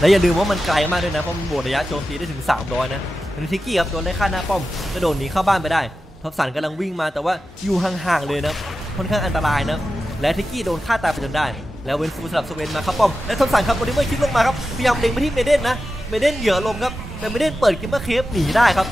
และอย่าลืมว่ามันไกลมากด้วยนะ เพราะมันโบดระยะโจมตีได้ถึง 300 นะเป็นทิกกี้ครับโดนไล่ฆ่าหน้าป้อมกระโดดหนีเข้าบ้านไปได้ท็อปสันกำลังวิ่งมาแต่ว่าอยู่ห่างๆเลยนะค่อนข้างอันตรายนะและทิกกี้โดนฆ่าตายไปจนได้ แล้วเวนฟูสลับสเวนมาครับป้อมและท็อปสันครับบอดี้เมอร์คิดลงมาครับพยายามเล็งไปที่เมเดนนะMaiden เหยื่อลมครับแต่ Maiden เปิด Glimmer Cape หนีได้ครับ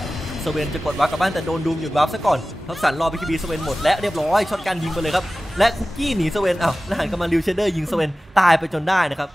Sven จะกดวาร์ปกลับบ้านแต่โดน Doom หยุดวาร์ปซะก่อน Topson รอ BKB Sven หมดและเรียบร้อย shotgun ยิงไปเลยครับและคุกกี้หนี Sven อ้าวแล้วหันกลับมา Lil' Shredder ยิง Sven ตายไปจนได้นะครับ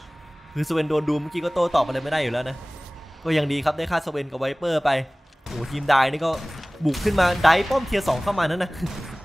คือ Sven โดน Doom เมื่อกี้ก็โต้ตอบอะไรไม่ได้อยู่แล้วนะก็ยังดีครับได้ฆ่า Sven กับ Viper ไปโอ้ทีม Dire นี่ก็บุกขึ้นมาไดป้อม tier 3 เข้ามานั่นนะ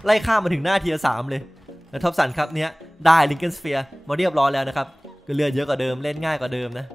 ไล่ข้ามมาถึงหน้า tier 3 เลยแล้ว Topson ครับเนี้ยได้ Linken's Sphere มาเรียบร้อยแล้วนะครับก็เลือดเยอะกว่าเดิมเล่นง่ายกว่าเดิมนะ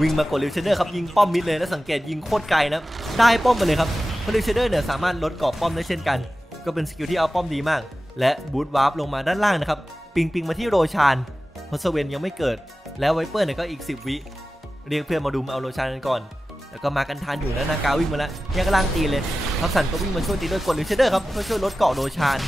วิ่งมากด Lil' Shredder ครับยิงป้อม mid เลยแล้วสังเกตยิงโคตรไกลนะ ได้ป้อมไปเลยครับ Lil' Shredder เนี่ยสามารถลดเกราะป้อมได้เช่นกัน ก็เป็น skill ที่เอาป้อมดีมาก และ boots วาร์ปลงมาด้านล่างนะครับ ping ping มาที่ Roshan เพราะ Sven ยังไม่เกิด แล้ว Viper เนี่ยก็อีก 10 วิเรียกเพื่อนมาดูมาเอา Roshan กันก่อน แล้วก็มากันทานอยู่นะ Naga วิ่งมาแล้วแยกร่างตีเลย Topson ก็วิ่งมาช่วยตีด้วยกด Lil' Shredder ครับเพื่อช่วยลดเกราะ Roshan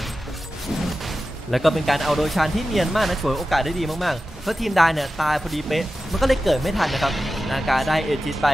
แล้วก็เป็นการเอา Roshan ที่เนียนมากนะฉวยโอกาสได้ดีมากๆ เพราะทีม Dire เนี่ยตายพอดีเป๊ะ มันก็เลยเกิดไม่ทันนะครับ Naga ได้ Aegis ไป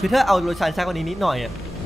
คือถ้าเอา Roshan ช้ากว่านี้นิดหน่อย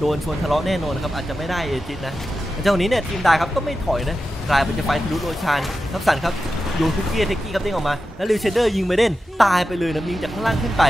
โดนชวนทะเลาะแน่นอนนะครับอาจจะไม่ได้ Aegis นะแต่เจ้านี้เนี่ยทีม Dire ครับก็ไม่ถอยนะกลายเป็นจะ fight ทะลุ Roshan Topson ครับโยนคุกกี้ Techies ครับเด้งออกมา แล้ว Lil' Shredder ยิง Maiden ตายไปเลยนะยิงจากข้างล่างขึ้นไป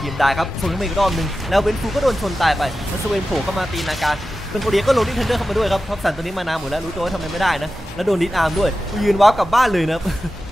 ทีม Dire ครับชนขึ้นมาอีกรอบหนึงแล้ว Vengeful ก็โดนชนตายไปแล้ว Sven โผล่เข้ามาตี Nagaเป็นโคเรียก็โดนดิเทนเดอร์เข้ามาด้วยครับท็อปสันตัวนี้มานาหมดแล้วรู้ตัวว่าทำอะไรไม่ได้นะแล้วโดนดิสอาร์มด้วยยืนว้าวกลับบ้านเลยนะ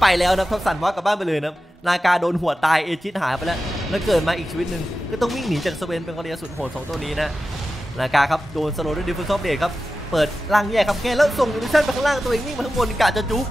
ไปแล้วนะท็อปสันว้าวกลับบ้านไปเลยนะ นาการโดนหัวตายเอจิตหายไปแล้ว แล้วเกิดมาอีกชีวิตหนึ่งก็ต้องวิ่งหนีจากสเวนเป็นโคเรีสุดโหดสองตัวนี้นะนาการครับโดนสโลว์ด้วยดิฟฟิวซอฟเดทครับเปิดล่างแยกครับแค่แล้วส่งอิลูชันไปข้างล่างตัวเองวิ่งมาข้างบนกะจะจุก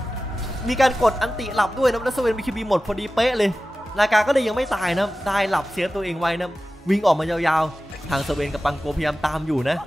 มีการกดอันติหลับด้วยนะแล้วสเวนบีคีบีหมดพอดีเป๊ะเลยนาการก็เลยยังไม่ตายนะได้หลับเสียตัวเองไว้นะวิ่งออกมายาวๆ ทางสเวนกับปังโกพยายามตามอยู่นะ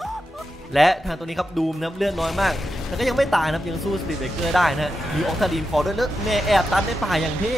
และทางตัวนี้ครับดูมนะเลือดน้อยมาก แต่ก็ยังไม่ตายนะยังสู้สปีดเบรกเกอร์ได้นะมีออกซาดินคอด้วยแล้วแม่แอบตันในป่าอย่างเท่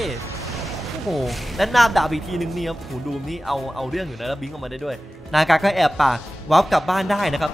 หและหน้าดาบอีกทีนึงเนี่ยหูดูมนี่เอาเอาเรื่องอยู่นะแล้วบิงออกมาได้ด้วย นาการก็แอบป่าวับกลับบ้านได้นะครับ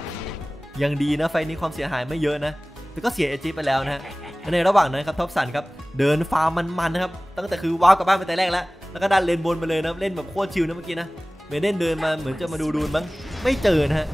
ยังดีนะไฟนี้ความเสียหายไม่เยอะนะแต่ก็เสียเอจิไปแล้วนะฮะในระหว่างนั้นครับท็อปสันครับเดินฟาร์มมันๆนะครับตั้งแต่คือว้าวกลับบ้านไปแต่แรกแล้วแล้วก็ดันเลนบนไปเลยนะเล่นแบบโคตรชิลนะเมื่อกี้นะเมเดนเดินมาเหมือนจะมาดูดูนบ้งไม่เจอนะฮะ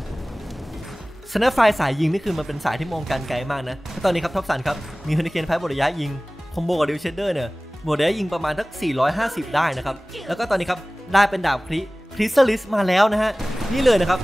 สนปไฟสายยิงนี่คือมันเป็นสายที่มองการไกลมากนะตอนนี้ครับท็อปสันครับมีเฮนิเคนไพ่บทระยะยิงคอมโบกับดิวเชเดอร์เนี่ย บทระยยิงประมาณทัก 450 ได้นะครับ แล้วก็ตอนนี้ครับ ได้เป็นดาบคริคริสลิสมาแล้วนะฮะ นี่เลยนะครับ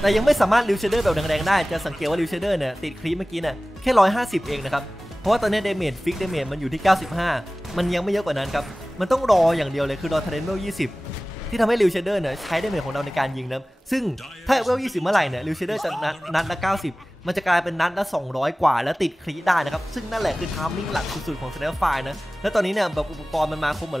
แต่ยังไม่สามารถลิวเชเดอร์แบบแรงๆได้ จะสังเกตว่าลิวเชเดอร์เนี่ยติดคริเมื่อกี้เนี่ยแค่ 150 เองนะครับ เพราะว่าตอนนี้ damage fix damage มันอยู่ที่ 95 มันยังไม่เยอะกว่านั้นครับ มันต้องรออย่างเดียวเลยคือรอ talent เวล20 ที่ทำให้ Lil' Shredder เนี่ยใช้ damage ของเราในการยิงนะซึ่งถ้าเวล20เมื่อไหร่เนี่ย Lil' Shredder จะนัดนัดละ90มันจะกลายเป็นนัดละ 200 กว่าแล้วติด crit ได้นะครับ ซึ่งนั่นแหละคือ timing หลักสุดๆของ Snapfire นะ แล้วตอนนี้เนี่ยแบบอุปกรณ์มันมาครบหมด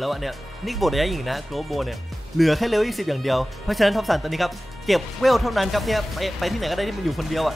แล้วอะเนี่ยนี่ก็ boost ระยะยิงนะโกลโบเนี่ยเหลือแค่เลเวล20 อย่างเดียว เพราะฉะนั้นท็อปสันตอนนี้ครับ เก็บเวลเท่านั้นครับเนี่ยไปไปที่ไหนก็ได้ที่มันอยู่คนเดียวอะ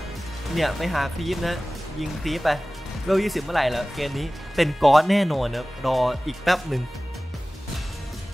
เนี่ยไปหา creep นะยิง creep ไป level 20 เมื่อไหร่แล้วเกมนี้เป็นก้อนแน่นอนนะรออีกแป๊บหนึ่ง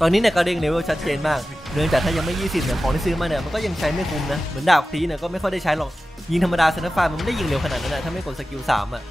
ตอนนี้เนี่ยก็เด้งเลเวลชัดเจนมาก เนื่องจากถ้ายังไม่ 20เนี่ยของที่ซื้อมาเนี่ยมันก็ยังใช้ไม่คุ้มนะ เหมือนดาบ crit เนี่ยก็ไม่ค่อยได้ใช้หรอก ยิงธรรมดา Snapfire มันไม่ได้ยิงเร็วขนาดนั้นนะถ้าไม่กด skill 3อะ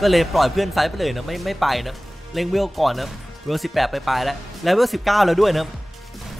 ก็เลยปล่อยเพื่อน fight ไปเลยนะไม่ไม่ไปนะเล็งเวลก่อนนะเวล18ไปปลายแล้วแล้วเวล19แล้วด้วยนะ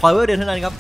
คอย level เดียวเท่านั้นครับ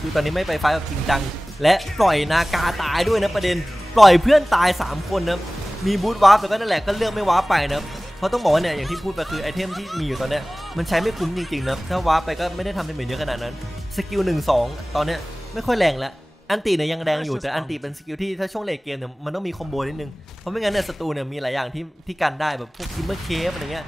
คือตอนนี้ไม่ไป fight แบบจริงจังและปล่อยนากาตายด้วยนะประเด็น ปล่อยเพื่อนตาย 3 คนนะมีบูทวาร์ปแต่ก็นั่นแหละก็เลือกไม่วาร์ปไปนะ เพราะต้องบอกว่าเนี่ยอย่างที่พูดไปคือ item ที่มีอยู่ตอนเนี้ยมันใช้ไม่คุ้มจริงๆนะถ้าวาร์ปไปก็ไม่ได้ทำ damage เยอะขนาดนั้น skill หนึ่งสองตอนเนี้ยไม่ค่อยแรงแล้ว ulti เนี่ยยังแรงอยู่แต่ ulti เป็น skill ที่ถ้าช่วง late game เนี่ยมันต้องมี combo นิดนึงเพราะไม่งั้นเนี่ยศัตรูเนี่ยมีหลายอย่างที่ที่กันได้แบบพวก Glimmer Cape อะไรเงี้ย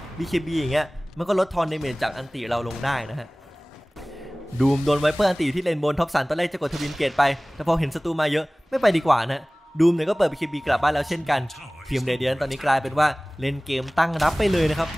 BKB อย่างเงี้ยมันก็ลดทอน damage จาก ulti เราลงได้นะฮะดูมโดน Viper ulti อยู่ที่เลนบนท็อปสันตอนแรกจะกด Twin Gate ไป แต่พอเห็นศัตรูมาเยอะไม่ไปดีกว่านะ ดูมเนี่ยก็เปิด BKB กลับบ้านแล้วเช่นกันทีม Radiant ตอนนี้กลายเป็นว่าเล่นเกมตั้งรับไปเลยนะครับ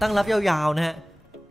ตั้งรับยาวๆนะฮะ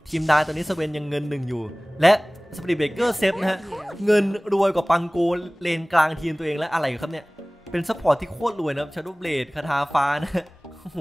ทีม Dire ตอนนี้สเวนยังเงินหนึ่งอยู่ และ Spirit Breaker เซฟนะฮะเงินรวยกว่าปังโกเลนกลางทีมตัวเองและอะไรครับเนี่ย เป็น support ที่โคตรรวยนะครับ Shard Blade คาถาฟ้านะฮะโอ้โห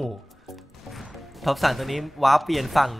ท็อปสันตัวนี้วาร์ปเปลี่ยนฝั่ง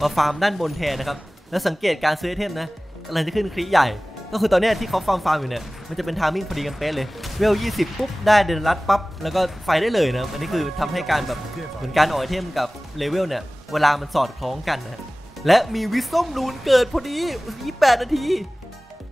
มาฟาร์มด้านบนแทนนะครับ แล้วสังเกตการซื้อ item นะกำลังจะขึ้น crit ใหญ่ ก็คือตอนนี้ที่เขา farm farm อยู่เนี่ยมันจะเป็น timing พอดีกันเป๊ะเลยเวล20ปุ๊บได้เดนรัดปั๊บแล้วก็ fight ได้เลยนะอันนี้คือทำให้การแบบเหมือนการออก item กับ level เนี่ยเวลามันสอดคล้องกันนะและมีวิส d อมรูนเกิดพอดี28นาที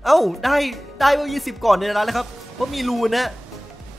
เอ้าได้ได้เวล20ก่อนเดนรัดแล้วครับเพราะมีรูนนะ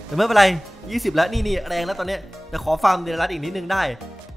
แต่ไม่เป็นไร 20 แล้วนี่นี่แรงแล้วตอนนี้แต่ขอฟาร์มเดนรัดอีกนิดนึงได้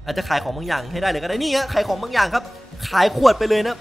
อาจจะขายของบางอย่างให้ได้เลยก็ได้นี่ฮะขายของบางอย่างครับ ขายขวดไปเลยนะ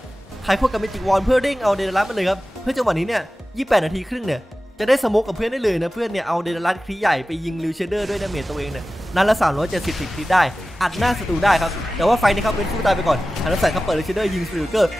ขายขวดกับเมจิกวอลเพื่อเร่งเอาเดนรัดมาเลยครับ เพื่อจังหวะนี้เนี่ย 28 นาทีครึ่งเนี่ย จะได้สโมกกับเพื่อนได้เลยนะ เพื่อนเนี่ยเอาเดนลัสคลีใหญ่ไปยิงลิวเชเดอร์ด้วยดาเมจตัวเองเนี่ย นัดละ 370ติดคลิได้ อัดหน้าศัตรูได้ครับ แต่ว่าไฟนี้ครับเป็นผู้ตายไปก่อนฮันนัสสันครับเปิดลิวเชเดอร์ยิงสติลเกอร์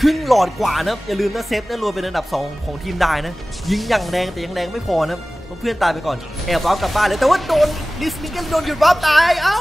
ครึ่งหลอดกว่านะอย่าลืมนะเซฟนั่นรวยเป็นอันดับ 2 ของทีมได้นะ ยิงอย่างแรงแต่ยังแรงไม่พอนะเพื่อนตายไปก่อนแอบวาร์ปกลับบ้านเลยแต่ว่าโดนดิสนิกันโดนหยุดวาร์ปตายเอ้า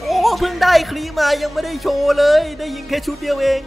โอ้เพิ่งได้คลีมายังไม่ได้โชว์เลย ได้ยิงแค่ชุดเดียวเอง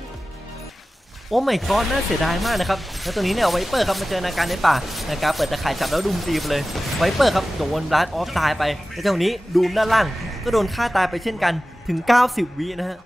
อ้ไม่กอดน่าเสียดายมากนะครับแล้วตรงนี้เนี่ยไวเปอร์ครับมาเจอนาการในป่านาการเปิดตะข่ายจับแล้วดุมตีไปเลยไวเปอร์ครับโดนบลัดออฟตายไปแล้วเจ้านี้ดูมด้านล่าง ก็โดนฆ่าตายไปเช่นกันถึง 90 วินะฮะ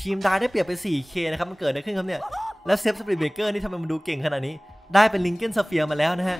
ทีมดาได้เปรียบไป 4K นะครับมันเกิดอะไรขึ้นครับเนี่ยแล้วเซฟสปริตเบเกอร์นี่ทำไมมันดูเก่งขนาดนี้ ได้เป็นลิงเกนสเฟียร์มาแล้วนะฮะ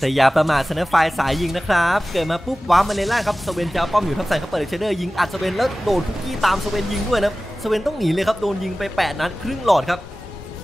แต่อย่าประมาทสแนปไฟสายยิงนะครับ เกิดมาปุ๊บว้ามาเลนล่างครับสเวนจะเอาป้อมอยู่ทับใส่เขาเปิดเชเดอร์ยิงอัดสเวนแล้วโดนคุกกี้ตามสเวนยิงด้วยนะสเวนต้องหนีเลยครับโดนยิงไป 8 นัดครึ่งหลอดครับ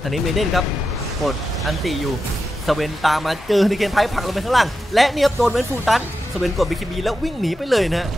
ทางนี้เมเดนครับกดอันติอยู่สเวนตามมาเจอเฮนิเคนไพผักลงไปข้างล่าง และเนียบโดนเวนฟูตันสเวนกดบิคิบีแล้ววิ่งหนีไปเลยนะฮะ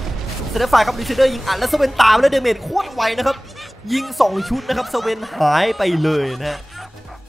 สนปไฟครับดิเชเดอร์ยิงอัดแล้วสเวนตามแล้วเดเมจโคตรไวนะครับยิง 2 ชุดนะครับสเวนหายไปเลยนะฮะ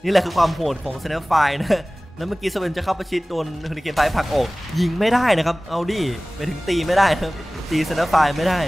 นี่แหละคือความโหดของสแนปไฟนะ แล้วเมื่อกี้สเวนจะเข้าประชิดโดนเฮอริเคนไฟผักอกยิงไม่ได้นะครับ เอาดิไปถึงตีไม่ได้นะครับตีสแนปไฟไม่ได้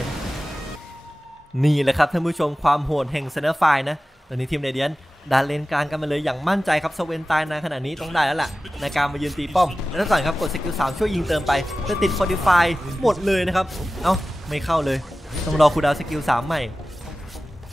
นี่แหละครับท่านผู้ชมความโหดแห่งสแนปไฟนะตอนนี้ทีมเรเดียนดันเลนกลางกันมาเลยอย่างมั่นใจครับสเวนตายนานขนาดนี้ต้องได้แล้วล่ะในการมายืนตีป้อม แล้วก่อนครับกดสกิลสามช่วยยิงเติมไปจะติด Fortify หมดเลยนะครับเอ้าไม่เข้าเลย ต้องรอ cooldown สกิลสามใหม่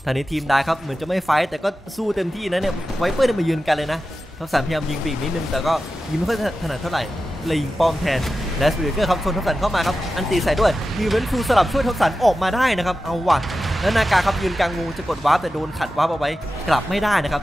ทางนี้ทีม Dire ครับเหมือนจะไม่ fight แต่ก็สู้เต็มที่นะเนี่ย Viper เนี่ยมายืนกันเลยนะ Topson พยายามยิงปีกนิดนึงแต่ก็ยิงไม่ค่อยถนัดเท่าไหร่เลยยิงป้อมแทนและ Spirit Breaker ครับชน Topson เข้ามาครับอันตีใส่ด้วยมี Vengeful สลับช่วย Topson ออกมาได้นะครับเอาว่ะแล้ว Naga ครับยืนกลางงูจะกดวาร์ปแต่โดนขัดวาร์ปเอาไว้กลับไม่ได้นะครับ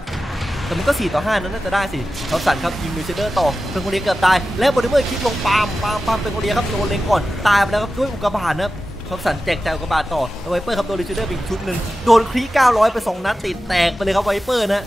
แต่มันก็ 4 ต่อ 5 นั้นน่าจะได้สิ Topson ครับยิง Lil' Shredder ต่อ Pangolier เกือบตาย และ Mortimer Kisses ลงปามปามปาม Pangolier ครับโดนเลงก่อนตายไปแล้วครับด้วยอุกกาบาตนะครับ Topson แจกจ่ายอุกกาบาตต่อ Viper ครับโดน Lil' Shredder อีกชุดหนึ่งโดน crit 900 ไป 2 นัดติดแตกไปเลยครับ Viper นะ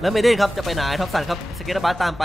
แล้ว Maiden ครับจะไปไหน Topson ครับ Scatterblast ตามไป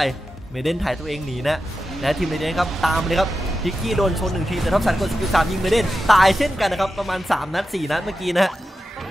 Maiden ถ่ายตัวเองหนีนะและทีม Maiden ครับตามเลยครับพิกกี้โดนชนหนึ่งทีแต่ Topson กดสกิลสามยิง Maiden ตายเช่นกันนะครับประมาณ 3 นัด 4 นัดเมื่อกี้นะฮะ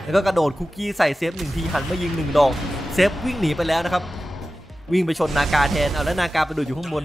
แล้วก็กระโดดคุกกี้ใส่เซฟหนึ่งทีหันมายิงหนึ่งดอกเซฟวิ่งหนีไปแล้วนะครับวิ่งไปชน Naga แทนเอาแล้ว Naga ไปดูดอยู่ข้างบน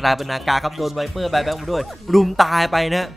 กลายเป็น Naga ครับโดน Viper buyback มาด้วย รุมตายไปนะ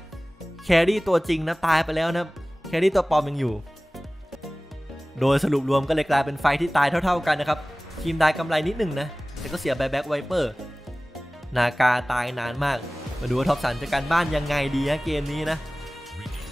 carry ตัวจริงนะตายไปแล้วนะ carry ตัวปลอมยังอยู่ โดยสรุปรวมก็เลยกลายเป็น fight ที่ตายเท่า ๆกันนะครับ ทีมได้กำไรนิดหนึ่งนะ แต่ก็เสีย buyback Viper Naga ตายนานมาก มาดูว่า Topson จะการบ้านยังไงดีฮะเกมนี้นะ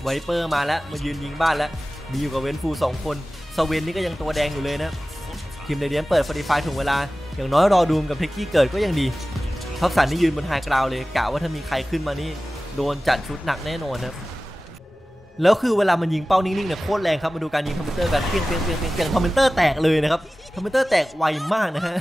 Viper มาแล้วมายืนยิงบ้านแล้ว มีอยู่กับ Vengeful สองคน Sven นี่ก็ยังตัวแดงอยู่เลยนะ ทีม Radiant เปิด Fortify ถึงเวลา อย่างน้อยรอ Doom กับ Techies เกิดก็ยังดี Topson นี่ยืนบน high ground เลยกะว่าถ้ามีใครขึ้นมานี่โดนจัดชุดหนักแน่นอนครับ แล้วคือเวลามันยิงเป้านิ่งๆเนี่ยโคตรแรงครับมาดูการยิงคอมพิวเตอร์กันเปียงเปียงเปียงเปียงเปียงคอมพิวเตอร์แตกเลยนะครับคอมพิวเตอร์แตกไวมากนะฮะ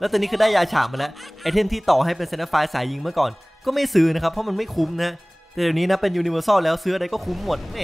แล้วตอนนี้คือได้ Yasha มาแล้วไอเทมที่ต่อให้เป็น Snapfire สายยิงเมื่อก่อน ก็ไม่ซื้อนะครับเพราะมันไม่คุ้มนะแต่เดี๋ยวนี้นะเป็น Universal แล้วซื้ออะไรก็คุ้มหมดแหม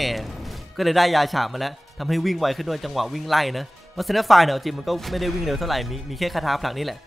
ก็เลยได้ Yasha มาแล้วทำให้วิ่งไวขึ้นด้วยจังหวะวิ่งไล่นะเพราะ Snapfire เนี่ยเอาจริงมันก็ไม่ได้วิ่งเร็วเท่าไหร่มีมีแค่คาถาผลักนี่แหละ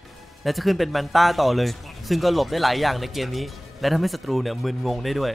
แล้วจะขึ้นเป็น Manta ต่อเลย ซึ่งก็หลบได้หลายอย่างในเกมนี้ และทำให้ศัตรูเนี่ยมึนงงได้ด้วย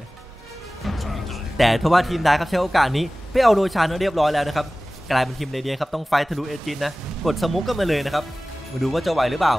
แต่ทว่าทีม Dire ครับใช้โอกาสนี้ไปเอา Roshan เรียบร้อยแล้วนะครับกลายเป็นทีม Radiant ครับต้อง fight ทะลุ Aegis นะกด Smoke กันมาเลยนะครับมาดูว่าจะไหวหรือเปล่า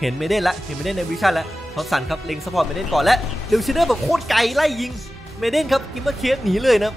เห็น Maiden ละเห็น Maiden ใน vision แล้ว Topson ครับเล็ง support Maiden ก่อนและ Lil' Shredder แบบโคตรไกลไล่ยิง Maiden ครับ Glimmer Cape หนีเลยนะ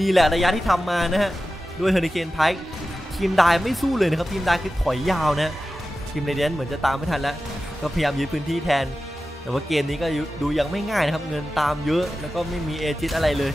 นี่แหละระยะที่ทำมานะฮะด้วย Hurricane Pike ทีม Dire ไม่สู้เลยนะครับทีม Dire คือถอยยาวนะทีม Radiant เหมือนจะตามไม่ทันแล้ว ก็พยายามยึดพื้นที่แทน แต่ว่าเกมนี้ก็ดูยังไม่ง่ายนะครับ เงินตามเยอะแล้วก็ไม่มี Aegis อะไรเลย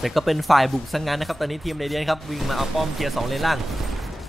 แต่ก็เป็นฝ่ายบุกซะงงั้นนะครับ ตอนนี้ทีม Radiant ครับวิ่งมาเอาป้อม tier สองเลนล่าง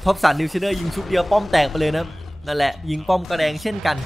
Topson Lil' Shredder ยิงชุดเดียวป้อมแตกไปเลยนะนั่นแหละยิงป้อมกระแดงเช่นกัน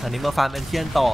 ตอนนี้มาฟาร์ม Ancient ต่อ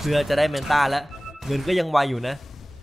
เพื่อจะได้ Manta แล้วเงินก็ยังไวอยู่นะ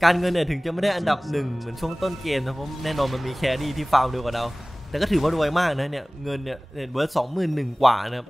การเงินเนี่ยถึงจะไม่ได้อันดับหนึ่งเหมือนช่วงต้นเกมนะเพราะแน่นอนมันมี carry ที่ฟาร์มเร็วกว่าเรา แต่ก็ถือว่ารวยมากนะเนี่ยเงินเนี่ย net worth สองหมื่นหนึ่งกว่านะครับ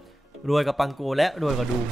รวยกับ Pango และรวยกับ Doom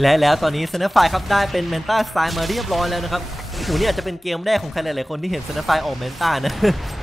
และแล้วตอนนี้ Snapfire ครับได้เป็น Manta Style มาเรียบร้อยแล้วนะครับโอ้โหนี่อาจจะเป็นเกมแรกของใครหลายๆคนที่เห็น Snapfire ออก Manta นะ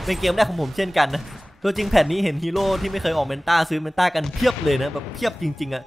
เป็นเกมแรกของผมเช่นกันนะตัวจริงแผ่นนี้เห็นฮีโร่ที่ไม่เคยออก Manta ซื้อ Manta กันเพียบเลยนะแบบเพียบจริงๆอะ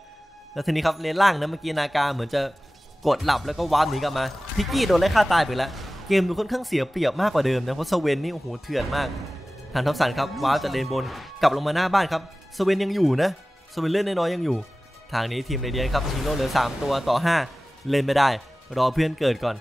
แล้วทีนี้ครับเลนล่างนะเมื่อกี้ Naga เหมือนจะกดหลับแล้วก็วาร์ปหนีกลับมาพิกกี้โดนไล่ฆ่าตายไปแล้วเกมดูค่อนข้างเสียเปรียบมากกว่าเดิมนะเพราะ Sven นี่โอ้โหเถื่อนมากทาง Topson ครับวาร์ปจากเลนบนกลับลงมาหน้าบ้านครับ Sven ยังอยู่นะ Sven เล่นน้อยๆยังอยู่ ทางนี้ทีม Radiant ครับฮีโร่เหลือ 3 ตัวต่อ 5 เล่นไม่ได้ รอเพื่อนเกิดก่อน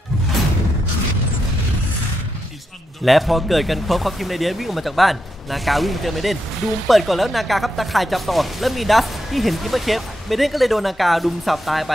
และพอเกิดกันครบครับทีม Radiant วิ่งออกมาจากบ้าน Naga วิ่งเจอ Maiden Doom เปิดก่อนแล้ว Naga ครับตะข่ายจับต่อ แล้วมีดัสที่เห็นกิมเมอร์เคฟเมเดนก็เลยโดนนากาดุมสับตายไป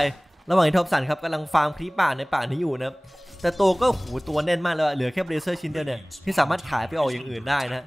ระหว่างที่ Topson ครับกำลังฟาร์ม creep ป่าในป่านี้อยู่นะแต่โตก็โหตัวแน่นมากเลยอะเหลือแค่ Bracer ชิ้นเดียวเนี่ยที่สามารถขายไปออกอย่างอื่นได้นะ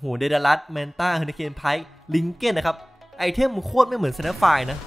โห Daedalus Manta Hurricane Pike Linken นะครับ ไอเทมโคตรไม่เหมือน Snapfire นะ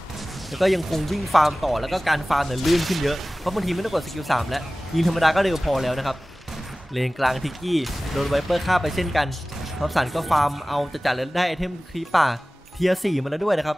แล้วก็ยังคงวิ่งฟาร์มต่อแล้วก็การฟาร์มเนี่ยลื่นขึ้นเยอะ เพราะบางทีไม่ต้องกดสกิล3แล้ว ยิงธรรมดาก็เร็วพอแล้วนะครับ เลนกลาง Techies โดน Viper ฆ่าไปเช่นกัน Topson ก็ฟาร์มเอาจะจัดแล้วได้ไอเทม creep ป่า tier สี่มาแล้วด้วยนะครับ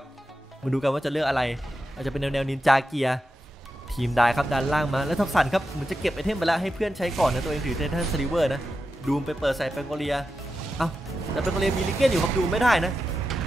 มาดูกันว่าจะเลือกอะไร อาจจะเป็นแนวแนว Ninja Gear ทีม Dire ครับด้านล่างมาแล้ว Topson ครับเหมือนจะเก็บไอเทมไปแล้วให้เพื่อนใช้ก่อนนะตัวเองถือ Titan Sliver นะ Doom ไปเปิดใส่ Pangolier เอ้าแต่ Pangolier มี Linken อยู่ครับ Doom ไม่ได้นะ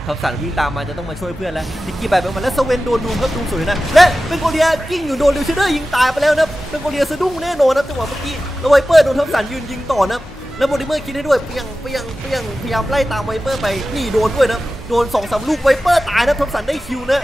Topson วิ่งตามมาจะต้องมาช่วยเพื่อนแล้ว Techies ไปไปมาแล้ว Sven โดน Doom ครับ Doom สวยนะและ Pangolier กเลิ้งอยู่โดน Lil' Shredder ยิงตายไปแล้วนะ Pangolier สะดุ้งแน่นอนนะจังหวะเมื่อกี้แล้ว Viper โดน Topson ยืนยิงต่อนะแล้ว Mortimer Kisses ให้ด้วยเปียงเปียงเปียงพยายามไล่ตาม Viper ไปนี่โดนด้วยนะโดนสองสามลูก Viper ตายนะ Topson ได้ kill นะ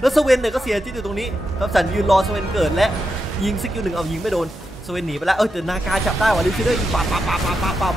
แล้ว Sven เนี่ยก็เสียจิตอยู่ตรงนี้ Topson ยืนรอ Sven เกิดและยิงสกิลหนึ่งเอายิงไม่โดน Sven หนีไปแล้วเออแต่ Naga จับได้ว่ะ Lil' Shredder ยิงปับปับปับปับปับปับ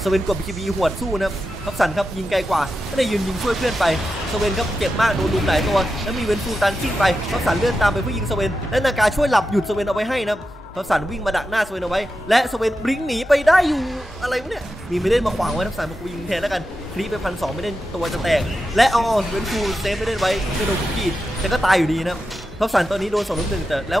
Sven กด BKB หวดสู้นะครับ Topson ครับยิงไกลกว่าก็ได้ยืนยิงช่วยเพื่อนไป Sven ครับเจ็บมากโดนรุมหลายตัวแล้วมี Vengeful ตันกลิ้งไปทอมสันเลื่อนตามไปเพื่อยิงสเวนและนาการช่วยหลับหยุดสเวนเอาไว้ให้นะครับสันวิ่งมาดักหน้าสเวนเอาไว้ และสเวนบลิงหนีไปได้อยู่อะไรวะเนี่ยมีไม่เล่นมาขวางไว้ทัพสันมากูยิงแทนแล้วกันคลีไปพันสองไม่เล่นตัวจะแตก และเอาเวนฟูเซฟไม่เล่นไว้ไม่โดนคุกกี้แต่ก็ตายอยู่ดีนะทัพสันตอนนี้โดนสองลูกหนึ่งแต่แล้ว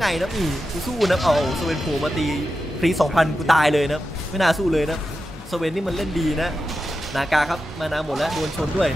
ไงนะมีกูสู้นะเอาสเวนฟูมาตีคลีสองพันกูตายเลยนะไม่น่าสู้เลยนะ สเวนนี่มันเล่นดีนะ นากาครับมานาหมดแล้วโดนชนด้วย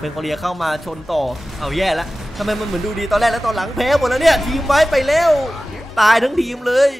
เป็นโคเรียเข้ามาชนต่อเอาแย่แล้วทำไมมันเหมือนดูดีตอนแรกแล้วตอนหลังแพ้หมดแล้วเนี่ยทีมไว้ไปแล้วตายทั้งทีมเลย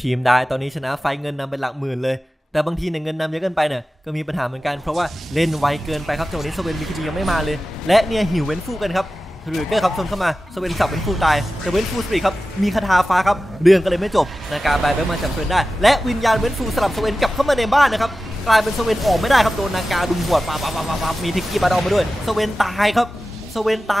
ทีมได้ตอนนี้ชนะไฟเงินนำเป็นหลักหมื่นเลยแต่บางทีเนี่ยเงินนำเยอะเกินไปเนี่ยก็มีปัญหาเหมือนกันเพราะว่าเล่นไวเกินไปครับจังหวะนี้สเวนบีคีบียังไม่มาเลย และเนี่ยหิวเว้นฟูกันครับ หรือเกอร์ครับชนเข้ามาสเวนสับเว้นฟูตายแต่เวนฟูสปีดครับมีคาถาฟ้าครับเรื่องก็เลยไม่จบนาการบายไปมาจับสเวนได้ และวิญญาณเวนฟูสลับสเวนกลับเข้ามาในบ้านนะครับกลายเป็นสเวนออกไม่ได้ครับโดนนาการดุมบวดปาปาปาปาปามีทิกกี้บาดอมมาด้วยสเวนตายครับสเวนตา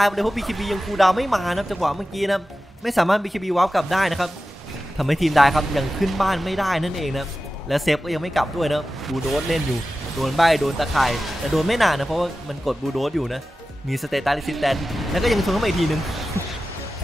ยไปเลยเพราะบีคีบียังคูดาวไม่มานะครับจังหวะเมื่อกี้นะไม่สามารถบีคีบีวาร์ปกลับได้นะครับทำให้ทีมได้ครับยังขึ้นบ้านไม่ได้นั่นเองนะและเซฟก็ยังไม่กลับด้วยนะบูโดสเล่นอยู่โดนใบโดนตะข่ายแต่โดนไม่นานนะเพราะว่ามันกดบูโดสอยู่นะ มีสเตตัสซิสแตนแล้วก็ยังชนเข้ามาอีกทีนึง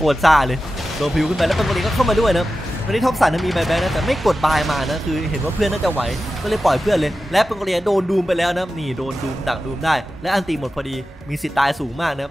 ปวดซ่าเลยโดนพิวขึ้นไปแล้วเป็นคนนี้ก็เข้ามาด้วยนะตอนนี้ท็อปสันนะมีใบแบนะแต่ไม่กดบายมานะคือเห็นว่าเพื่อนน่าจะไหวก็เลยปล่อยเพื่อนเลย และเป็นคนนี้โดนดูมไปแล้วนะนี่โดนดูมดักดูมได้ และอันตีหมดพอดีมีสิทธิ์ตายสูงมากนะ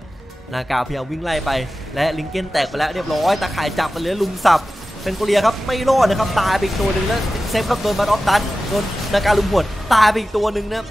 นากาพยายามวิ่งไล่ไป และลิงเกนแตกไปแล้วเรียบร้อยตาข่ายจับไปเลยลุมสับเป็นโกเลียครับไม่รอดนะครับตายไปอีกตัวหนึ่งแล้วเซฟครับโดนมาออฟตันโดนนาการลุมหวดตายไปอีกตัวหนึ่งนะ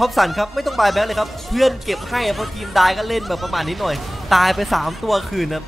ท็อปสันครับไม่ต้องบายแบ็คเลยครับ เพื่อนเก็บให้เพราะทีมได้ก็เล่นแบบประมาณนี้หน่อย ตายไป 3 ตัวคืนนะ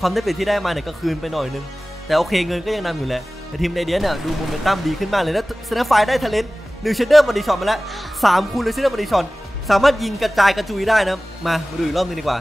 ความได้เปรียบที่ได้มาเนี่ยก็คืนไปหน่อยนึง แต่โอเคเงินก็ยังนำอยู่แหละแต่ทีม Radiant เนี่ยดูโมเมนตัมดีขึ้นมากเลยแล้ว Snapfire ได้ talent Lil' Shredder multishot มาแล้ว3คูณเลย Shredder multishot สามารถยิงกระจายกระจุยได้นะมาดูอีกรอบนึงดีกว่า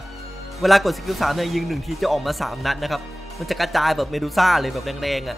เวลากด skill สามเนี่ยยิงหนึ่งทีจะออกมาสามนัดนะครับมันจะกระจายแบบเมดูซ่าเลยแบบแรงๆอะ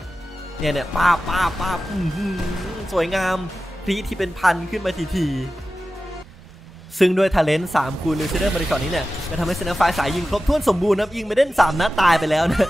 เนี่ยเนี่ยป้าป้าป้าอื้อหือสวยงามพรีที่เป็นพันขึ้นมาทีที ซึ่งด้วย talent 3คูณ Lil' Shredder multishot นี้เนี่ยจะทำให้ Snapfire สายยิงครบถ้วนสมบูรณ์นะยิงไปเด่น3นัดตายไปแล้วนะ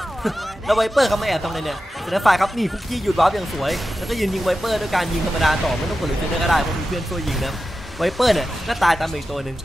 แล้ว Viper เข้ามาแอบทำอะไรเนี่ย Snapfire ครับนี่คุกกี้หยุดวาร์ปอย่างสวย แล้วก็ยืนยิง Viper ด้วยการยิงธรรมดาต่อไม่ต้องกด Lil' Shredder ก็ได้เพราะมีเพื่อนช่วยยิงนะ Viper เนี่ยก็ตายตามอีกตัวหนึ่ง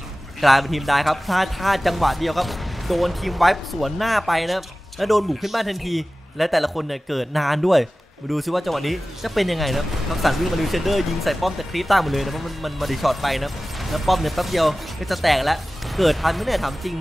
กลายเป็นทีม Dire ครับถ้าถ้าจังหวะเดียวครับโดนทีม wipe สวนหน้าไปนะแล้วโดนบุกขึ้นบ้านทันที และแต่ละคนเนี่ยเกิดนานด้วย มาดูซิว่าจังหวะนี้จะเป็นยังไงนะ Topson วิ่งมา Lil' Shredder ยิงใส่ป้อมแต่ creep ตายหมดเลยนะเพราะมันมัน multishot ไปนะแล้วป้อมเนี่ยแป๊บเดียวก็จะแตกแล้วเกิดทันไหมเนี่ยถามจริง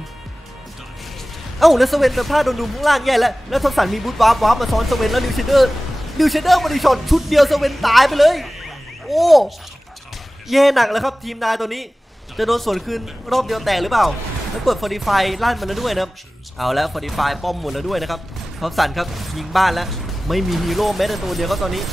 เอ้าแล้ว Sven เป็นพลาดโดน Doom ข้างล่างแย่แล้วแล้ว Topson มีบูทวาร์ปวาร์ปมาซ้อน Sven แล้ว Lil' Shredder Lil' Shredder multishot ชุดเดียว Sven ตายไปเลย โอ้แย่หนักแล้วครับทีม Dire ตอนนี้ จะโดนสวนคืนรอบเดียวแตกหรือเปล่าแล้วกด fortify ลั่นมันแล้วด้วยนะเอาแล้ว fortify ป้อมหมดแล้วด้วยนะครับ Topson ครับยิงบ้านแล้ว ไม่มีฮีโร่แม้แต่ตัวเดียวครับตอนนี้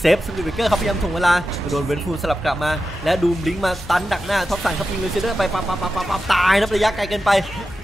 เซฟสปิริตเกอร์ครับพยายามถ่วงเวลาโดนเวนฟูสลับกลับมา และดูมลิงมาตันดักหน้าท็อปสันครับยิงเลเซเดอร์ไปปั๊บปั๊บปั๊บปั๊บตายนะระยะไกลเกินไป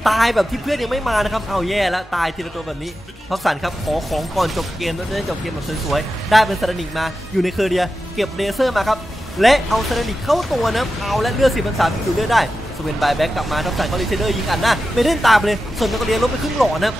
ตายแบบที่เพื่อนยังไม่มานะครับเอาแย่แล้วตายทีละตัวแบบนี้ท็อปสันครับขอของก่อนจบเกมแล้วได้จบเกมแบบสวยๆได้เป็นสตานิกมาอยู่ในเคอร์เดียเก็บเลเซอร์มาครับและเอาสตานิกเข้าตัวนะเอาและเลือดสิบพันสามที่ดูเลือดได้สเวนบายแบ็กกลับมาท็อปสันก็รีเชเดอร์ยิงอัดหน้าเมเดนตามเลยส่วนนักเรียนลบไปครึ่งหล่อนะ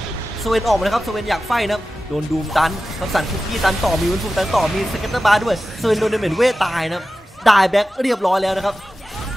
สเวนออกมานะครับสเวนอยากไฟนะโดนดูมตันท็อปสันคุกกี้ตันต่อมีวันฟูตันต่อมีสเก็ตเตอร์บาร์ด้วยสเวนโดนเดเมนเวตายนะได้แบ็กเรียบร้อยแล้วนะครับ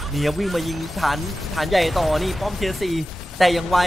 เนี่ครับวิ่งมายิงฐานฐานใหญ่ต่อนี่ป้อมเทียซีแต่ยังไว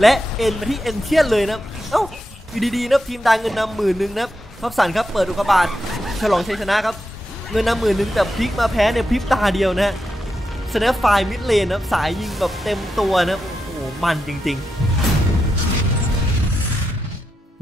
และเอ็นมาที่เอ็นเทียนเลยนะเอ้าอยู่ดีๆนะทีมได้เงินนำหมื่นหนึ่งนะครับท็อปสันครับเปิดอุกบาตฉลองชัยชนะครับเงินนำหมื่นหนึ่งแต่พลิกมาแพ้ในพริบตาเดียวนะสแนปไฟมิดเลนนะสายยิงแบบเต็มตัวนะโอ้โหมันจริง ๆ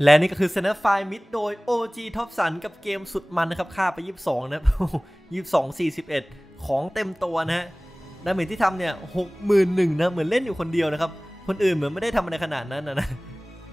และนี่ก็คือสแนปไฟมิดโดย OG ท็อปสันกับเกมสุดมันนะครับฆ่าไป 22 นะครับ22 41 ของเต็มตัวนะฮะ damage ที่ทำเนี่ย61,000นะเหมือนเล่นอยู่คนเดียวนะครับ คนอื่นเหมือนไม่ได้ทำอะไรขนาดนั้นนะ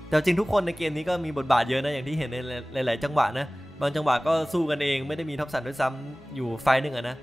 แต่จริงทุกคนในเกมนี้ก็มีบทบาทเยอะนะอย่างที่เห็นในหลาย ๆ จังหวะนะบางจังหวะก็สู้กันเองไม่ได้มี Topson ด้วยซ้ำอยู่ fight หนึ่งอะนะ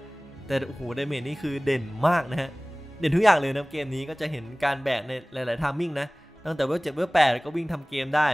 แต่โอ้โห damage นี่คือเด่นมากนะฮะเด่นทุกอย่างเลยนะเกมนี้ก็จะเห็นการแบกในหลาย ๆ timing นะตั้งแต่เวลเจ็ดเวลแปดก็วิ่งทำเกมได้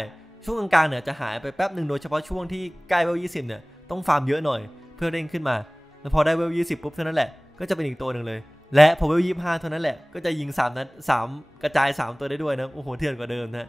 ช่วงกลางๆเนี่ยจะหายไปแป๊บหนึ่งโดยเฉพาะช่วงที่ใกล้เวลยี่สิบเนี่ยต้องฟาร์มเยอะหน่อยเพื่อเร่งขึ้นมา แล้วพอได้เวลยี่สิบปุ๊บเท่านั้นแหละก็จะเป็นอีกตัวหนึ่งเลย และพอเวลยี่ห้าเท่านั้นแหละก็จะยิง3นัดสามกระจาย3ตัวได้ด้วยนะโอ้โหเถื่อนกว่าเดิมนะ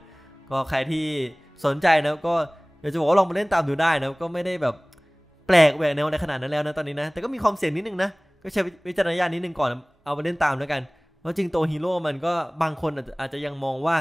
ก็ใครที่สนใจนะก็อยากจะบอกว่าลองมาเล่นตามดูได้นะก็ไม่ได้แบบแปลกแหวกแนวในขนาดนั้นแล้วนะตอนนี้นะแต่ก็มีความเสี่ยงนิดนึงนะก็ใช้วิจารณญาณนิดนึงก่อนเอามาเล่นตามแล้วกันเพราะจริงตัวฮีโร่มันก็บางคนอาจจะยังมองว่า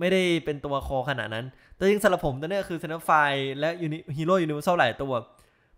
ไม่ได้เป็นตัว core ขนาดนั้น แต่จริงสำหรับผมตอนนี้คือ Snapfire และฮีโร่ universal หลายตัว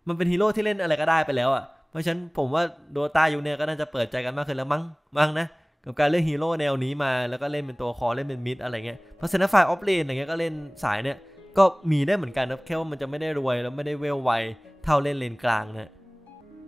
มันเป็นฮีโร่ที่เล่นอะไรก็ได้ไปแล้วอะ เพราะฉะนั้นผมว่า Dota อยู่เนี่ยก็น่าจะเปิดใจกันมากขึ้นแล้วมั้ง มั้งนะ กับการเล่นฮีโร่แนวนี้มาแล้วก็เล่นเป็นตัว core เล่นเป็น mid อะไรเงี้ย เพราะ Snapfire offlane อะไรเงี้ยก็เล่นสายเนี่ยก็มีได้เหมือนกันนะแค่ว่ามันจะไม่ได้รวยแล้วไม่ได้เวลไวเท่าเล่นเลนกลางนะ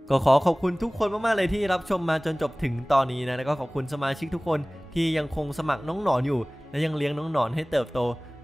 ก็ขอขอบคุณทุกคนมากๆเลยที่รับชมมาจนจบถึงตอนนี้นะแล้วก็ขอบคุณสมาชิกทุกคน ที่ยังคงสมัครน้องหนอนอยู่ และยังเลี้ยงน้องหนอนให้เติบโต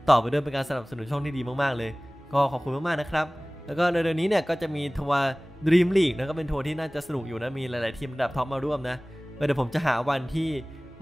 ต่อไปด้วยเป็นการสนับสนุนช่องที่ดีมากๆเลย ก็ขอบคุณมากๆนะครับ แล้วก็เร็วๆนี้เนี่ยก็จะมีทัวร์ Dream League นะก็เป็นทัวร์ที่น่าจะสนุกอยู่นะมีหลายๆทีมระดับท็อปมาร่วมนะเดี๋ยวผมจะหาวันที่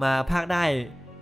มาพากย์ได้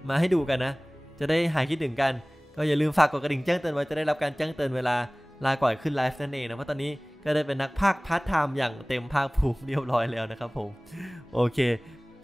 มาให้ดูกันนะ จะได้หายคิดถึงกัน ก็อย่าลืมฝากกดกระดิ่งแจ้งเตือนไว้จะได้รับการแจ้งเตือนเวลาลาก่อยขึ้นไลฟ์นั่นเองนะเพราะตอนนี้ก็ได้เป็นนักพากย์ทไทม์อย่างเต็มภาคภูมิเรียบร้อยแล้วนะครับผม โอเค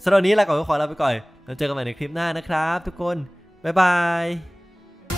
สำหรับวันนี้ลาก่อยก็ขอลาไปก่อน แล้วเจอกันใหม่ในคลิปหน้านะครับ ทุกคน บ๊ายบาย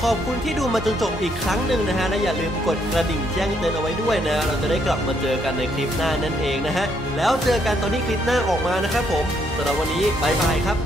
ขอบคุณที่ดูมาจนจบอีกครั้งหนึ่งนะฮะ และอย่าลืมกดกระดิ่งแจ้งเตือนเอาไว้ด้วยนะ เราจะได้กลับมาเจอกันในคลิปหน้านั่นเองนะฮะ แล้วเจอกันตอนที่คลิปหน้าออกมานะครับผมสำหรับวันนี้บายบายครับ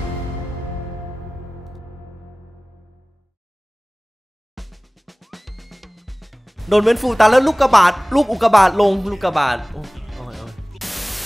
โดนเว้นฟูตันแล้วลูกกระบาดลูกอุกกาบาตลงลูกกระบาดโอ้เอาใหม่เอาใหม่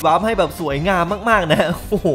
วาร์ปให้แบบสวยงามมากๆนะ โอ้โห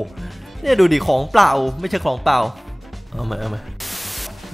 เนี่ยดูดิของเปล่าไม่ใช่ของเปล่าเอาม่เอาม่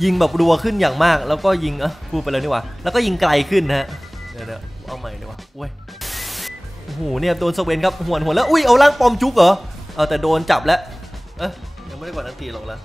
ยิงแบบรัวขึ้นอย่างมาก แล้วก็ยิงอะพูดไปแล้วนี่ว่าแล้วก็ยิงไกลขึ้นนะฮะเดี๋ยวเดี๋ยวเอาใหม่ดีกว่าอุ้ยโอ้โหเนี่ยโดนสเวนครับหวนหวนแล้วอุ้ยเอาล่างปอมจุกเหรอเอาแต่โดนจับแล้วเอ้ยยังไม่ได้กดนันตีหรอกแล้ว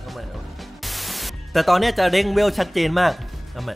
เอาใหม่เอาแต่ตอนนี้จะเร่งเวลชัดเจนมากเอาใหม่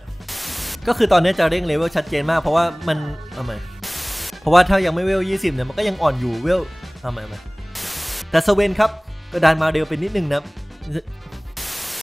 ก็คือตอนนี้จะเร่งเลเวลชัดเจนมาก เพราะว่ามันเอาใหม่เพราะว่าถ้ายังไม่เวล20เนี่ยมันก็ยังอ่อนอยู่เวลเอาใหม่เอาใหม่ แต่สเวนครับก็ดันมาเร็วไปนิดนึงนะ